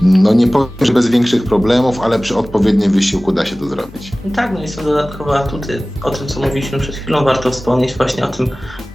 no nie powiem, że bez większych problemów, ale przy odpowiednim wysiłku da się to zrobić. No tak, no i są dodatkowe atuty. O tym, co mówiliśmy przed chwilą, warto wspomnieć właśnie o tym,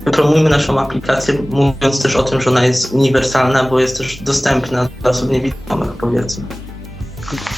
promujmy naszą aplikację, mówiąc też o tym, że ona jest uniwersalna, bo jest też dostępna dla osób niewidomych, powiedzmy.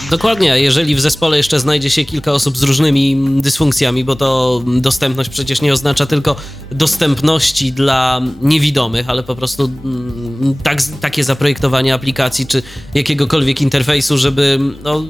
Dokładnie, jeżeli w zespole jeszcze znajdzie się kilka osób z różnymi dysfunkcjami, bo to dostępność przecież nie oznacza tylko dostępności dla niewidomych, ale po prostu mm, tak, takie zaprojektowanie aplikacji czy jakiegokolwiek interfejsu, żeby no,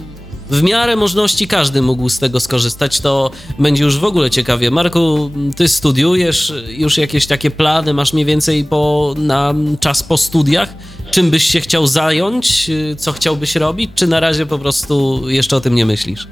w miarę możliwości każdy mógł z tego skorzystać, to będzie już w ogóle ciekawie. Marku, ty studiujesz, już jakieś takie plany masz mniej więcej po, na czas po studiach? Czym byś się chciał zająć? Co chciałbyś robić? Czy na razie po prostu jeszcze o tym nie myślisz?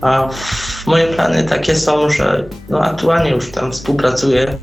A moje plany takie są, że no aktualnie już tam współpracuję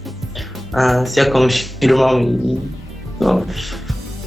e, z jakąś firmą i no,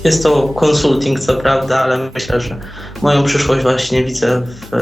jest to konsulting, co prawda, ale myślę, że moją przyszłość właśnie widzę w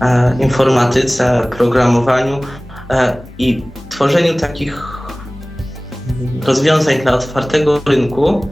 e, informatyce, programowaniu e, i tworzeniu takich rozwiązań dla otwartego rynku,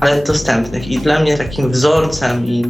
ale dostępnych. I dla mnie takim wzorcem i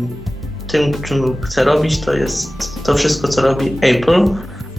tym, czym chcę robić, to jest to wszystko, co robi Apple,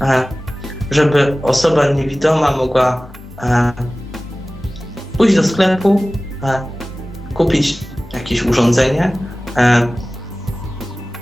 e, żeby osoba niewidoma mogła e, pójść do sklepu, e, kupić jakieś urządzenie,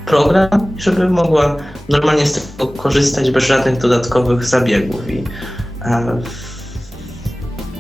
program, żeby mogła normalnie z tego korzystać bez żadnych dodatkowych zabiegów. I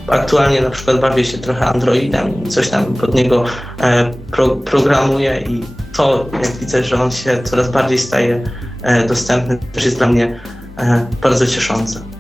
aktualnie na przykład bawię się trochę Androidem i coś tam pod niego pro, programuję i to, jak widzę, że on się coraz bardziej staje e, dostępny, też jest dla mnie e, bardzo cieszące.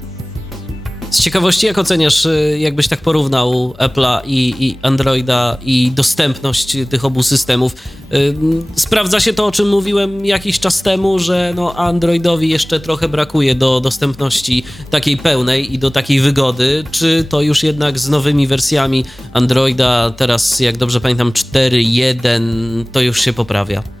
Z ciekawości, jak oceniasz, y, jakbyś tak porównał Apple'a i, i, Androida i dostępność tych obu systemów? Y, sprawdza się to, o czym mówiłem jakiś czas temu, że no Androidowi jeszcze trochę brakuje do dostępności takiej pełnej i do takiej wygody. Czy to już jednak z nowymi wersjami Androida, teraz jak dobrze pamiętam 4.1, to już się poprawia?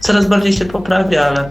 Coraz bardziej się poprawia, ale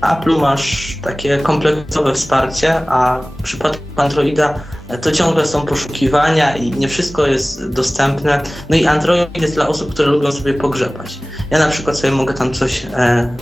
w Apple masz takie kompleksowe wsparcie, a w przypadku Androida to ciągle są poszukiwania i nie wszystko jest dostępne. No i Android jest dla osób, które lubią sobie pogrzebać. Ja na przykład sobie mogę tam coś e,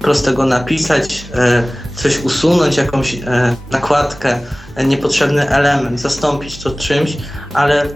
prostego napisać, e, coś usunąć, jakąś e, nakładkę, e, niepotrzebny element, zastąpić to czymś, ale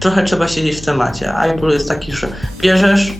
trochę trzeba siedzieć w temacie. Apple jest taki, że bierzesz,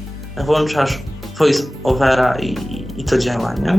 włączasz voice overa i, i to działa, nie?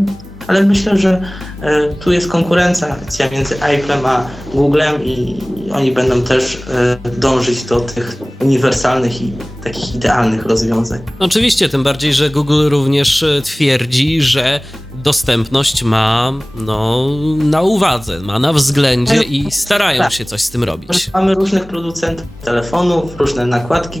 Ale myślę, że e, tu jest konkurencja między Apple'em a Googlem i oni będą też e, dążyć do tych uniwersalnych i takich idealnych rozwiązań. Oczywiście, tym bardziej, że Google również e, twierdzi, że dostępność ma no, na uwadze, ma na względzie i starają tak. się coś z tym robić. Mamy różnych producentów telefonów, różne nakładki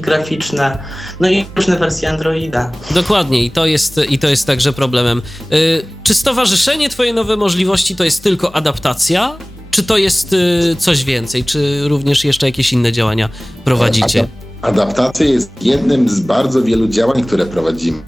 graficzne, no i różne wersje Androida. Dokładnie i to jest, i to jest także problemem. Y, czy stowarzyszenie Twoje nowe możliwości to jest tylko adaptacja? Czy to jest y, coś więcej? Czy również jeszcze jakieś inne działania prowadzicie? Adaptacja jest jednym z bardzo wielu działań, które prowadzimy.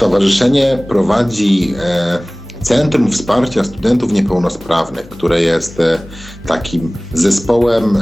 Stowarzyszenie prowadzi e, Centrum Wsparcia Studentów Niepełnosprawnych, które jest e, takim zespołem e,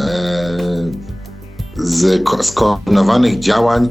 z skoordynowanych działań,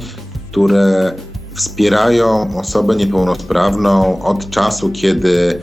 które wspierają osobę niepełnosprawną od czasu, kiedy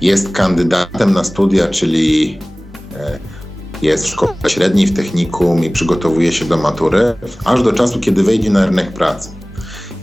jest kandydatem na studia, czyli jest w szkole średniej, w technikum i przygotowuje się do matury, aż do czasu, kiedy wejdzie na rynek pracy.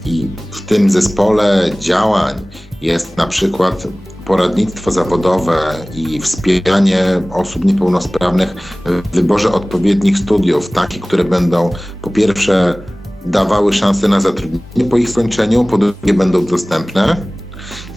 I w tym zespole działań jest na przykład poradnictwo zawodowe i wspieranie osób niepełnosprawnych w wyborze odpowiednich studiów, takich, które będą po pierwsze dawały szansę na zatrudnienie po ich skończeniu, po drugie będą dostępne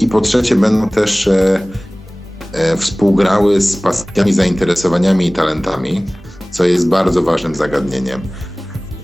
i po trzecie będą też e, e, współgrały z pasjami, zainteresowaniami i talentami, co jest bardzo ważnym zagadnieniem.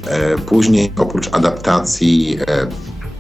E, później oprócz adaptacji e,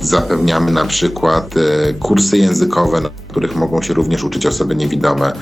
Zapewniamy na przykład e, kursy językowe, na których mogą się również uczyć osoby niewidome.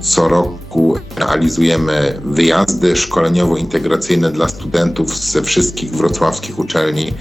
Co roku realizujemy wyjazdy szkoleniowo-integracyjne dla studentów ze wszystkich wrocławskich uczelni.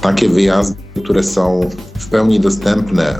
Takie wyjazdy, które są w pełni dostępne,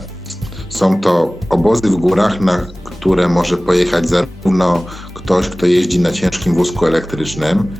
są to obozy w górach, na które może pojechać zarówno ktoś, kto jeździ na ciężkim wózku elektrycznym,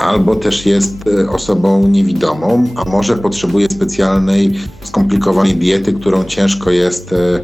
albo też jest e, osobą niewidomą, a może potrzebuje specjalnej, skomplikowanej diety, którą ciężko jest e,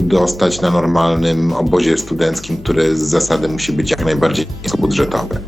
dostać na normalnym obozie studenckim, który z zasady musi być jak najbardziej niskobudżetowy.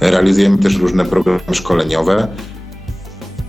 Realizujemy też różne programy szkoleniowe,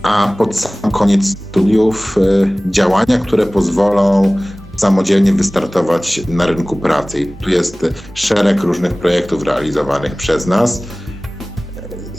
a pod sam koniec studiów e, działania, które pozwolą samodzielnie wystartować na rynku pracy. I tu jest szereg różnych projektów realizowanych przez nas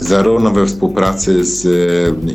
zarówno we współpracy z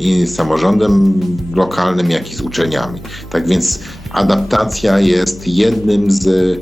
i samorządem lokalnym, jak i z uczelniami. Tak więc adaptacja jest jednym z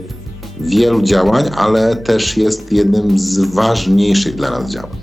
wielu działań, ale też jest jednym z ważniejszych dla nas działań.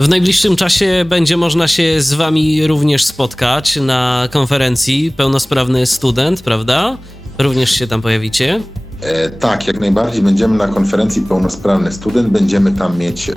W najbliższym czasie będzie można się z Wami również spotkać na konferencji Pełnosprawny Student, prawda? Również się tam pojawicie. E, tak, jak najbardziej. Będziemy na konferencji Pełnosprawny Student. Będziemy tam mieć e,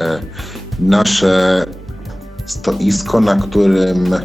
nasze stoisko, na którym e,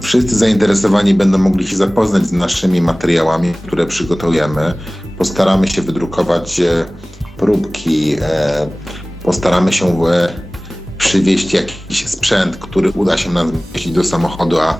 wszyscy zainteresowani będą mogli się zapoznać z naszymi materiałami, które przygotujemy. Postaramy się wydrukować próbki, postaramy się przywieźć jakiś sprzęt, który uda się nam zmieścić do samochodu, a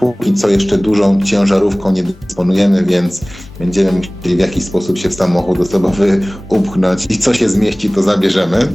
póki co jeszcze dużą ciężarówką nie dysponujemy, więc będziemy musieli w jakiś sposób się w samochód osobowy upchnąć i co się zmieści, to zabierzemy.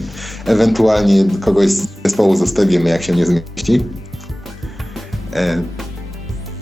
Ewentualnie kogoś z zespołu zostawimy, jak się nie zmieści. E,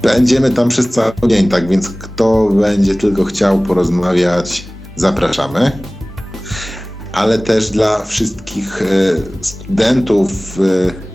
będziemy tam przez cały dzień, tak więc kto będzie tylko chciał porozmawiać, zapraszamy ale też dla wszystkich e, studentów e,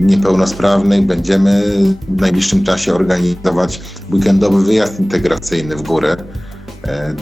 niepełnosprawnych będziemy w najbliższym czasie organizować weekendowy wyjazd integracyjny w górę. E,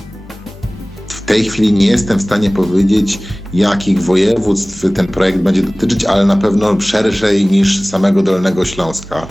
w tej chwili nie jestem w stanie powiedzieć, jakich województw ten projekt będzie dotyczyć, ale na pewno szerszej niż samego Dolnego Śląska.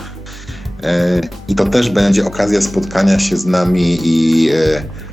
I to też będzie okazja spotkania się z nami i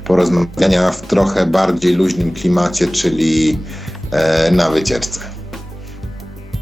porozmawiania w trochę bardziej luźnym klimacie, czyli e, na wycieczce.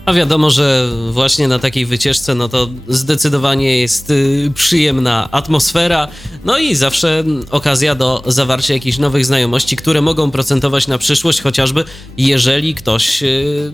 A wiadomo, że właśnie na takiej wycieczce, no to zdecydowanie jest y, przyjemna atmosfera, no i zawsze okazja do zawarcia jakichś nowych znajomości, które mogą procentować na przyszłość, chociażby jeżeli ktoś y,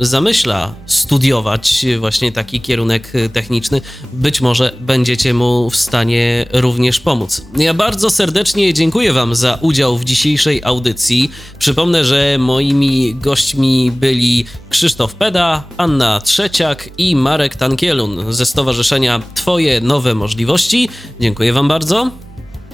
zamyśla studiować właśnie taki kierunek techniczny, być może będziecie mu w stanie również pomóc. Ja bardzo serdecznie dziękuję Wam za udział w dzisiejszej audycji. Przypomnę, że moimi gośćmi byli Krzysztof Peda, Anna Trzeciak i Marek Tankielun ze Stowarzyszenia Twoje Nowe Możliwości. Dziękuję Wam bardzo.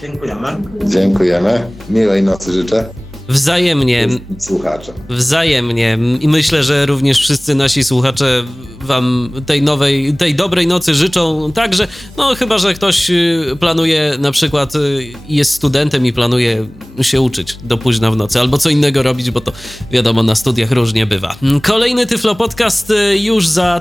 Dziękujemy. Dziękujemy. Miłej nocy życzę. Wzajemnie. Słuchaczem. Wzajemnie. I myślę, że również wszyscy nasi słuchacze wam tej nowej, tej dobrej nocy życzą. Także, no chyba, że ktoś y, planuje na przykład, y, jest studentem i planuje się uczyć do późna w nocy, albo co innego robić, bo to wiadomo, na studiach różnie bywa. Kolejny Tyflo Podcast y, już za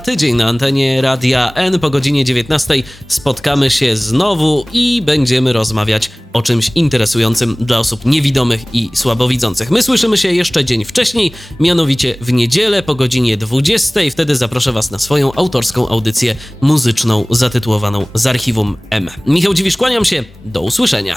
tydzień na antenie Radia N po godzinie 19 spotkamy się znowu i będziemy rozmawiać o czymś interesującym dla osób niewidomych i słabowidzących. My słyszymy się jeszcze dzień wcześniej, mianowicie w niedzielę po godzinie 20. Wtedy zaproszę Was na swoją autorską audycję muzyczną zatytułowaną Z Archiwum M. Michał Dziwisz, kłaniam się, do usłyszenia.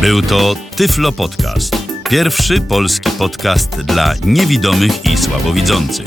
Był to Tyflo Podcast. Pierwszy polski podcast dla niewidomych i słabowidzących.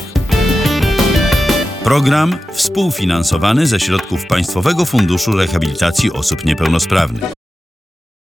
Program współfinansowany ze środków Państwowego Funduszu Rehabilitacji Osób Niepełnosprawnych.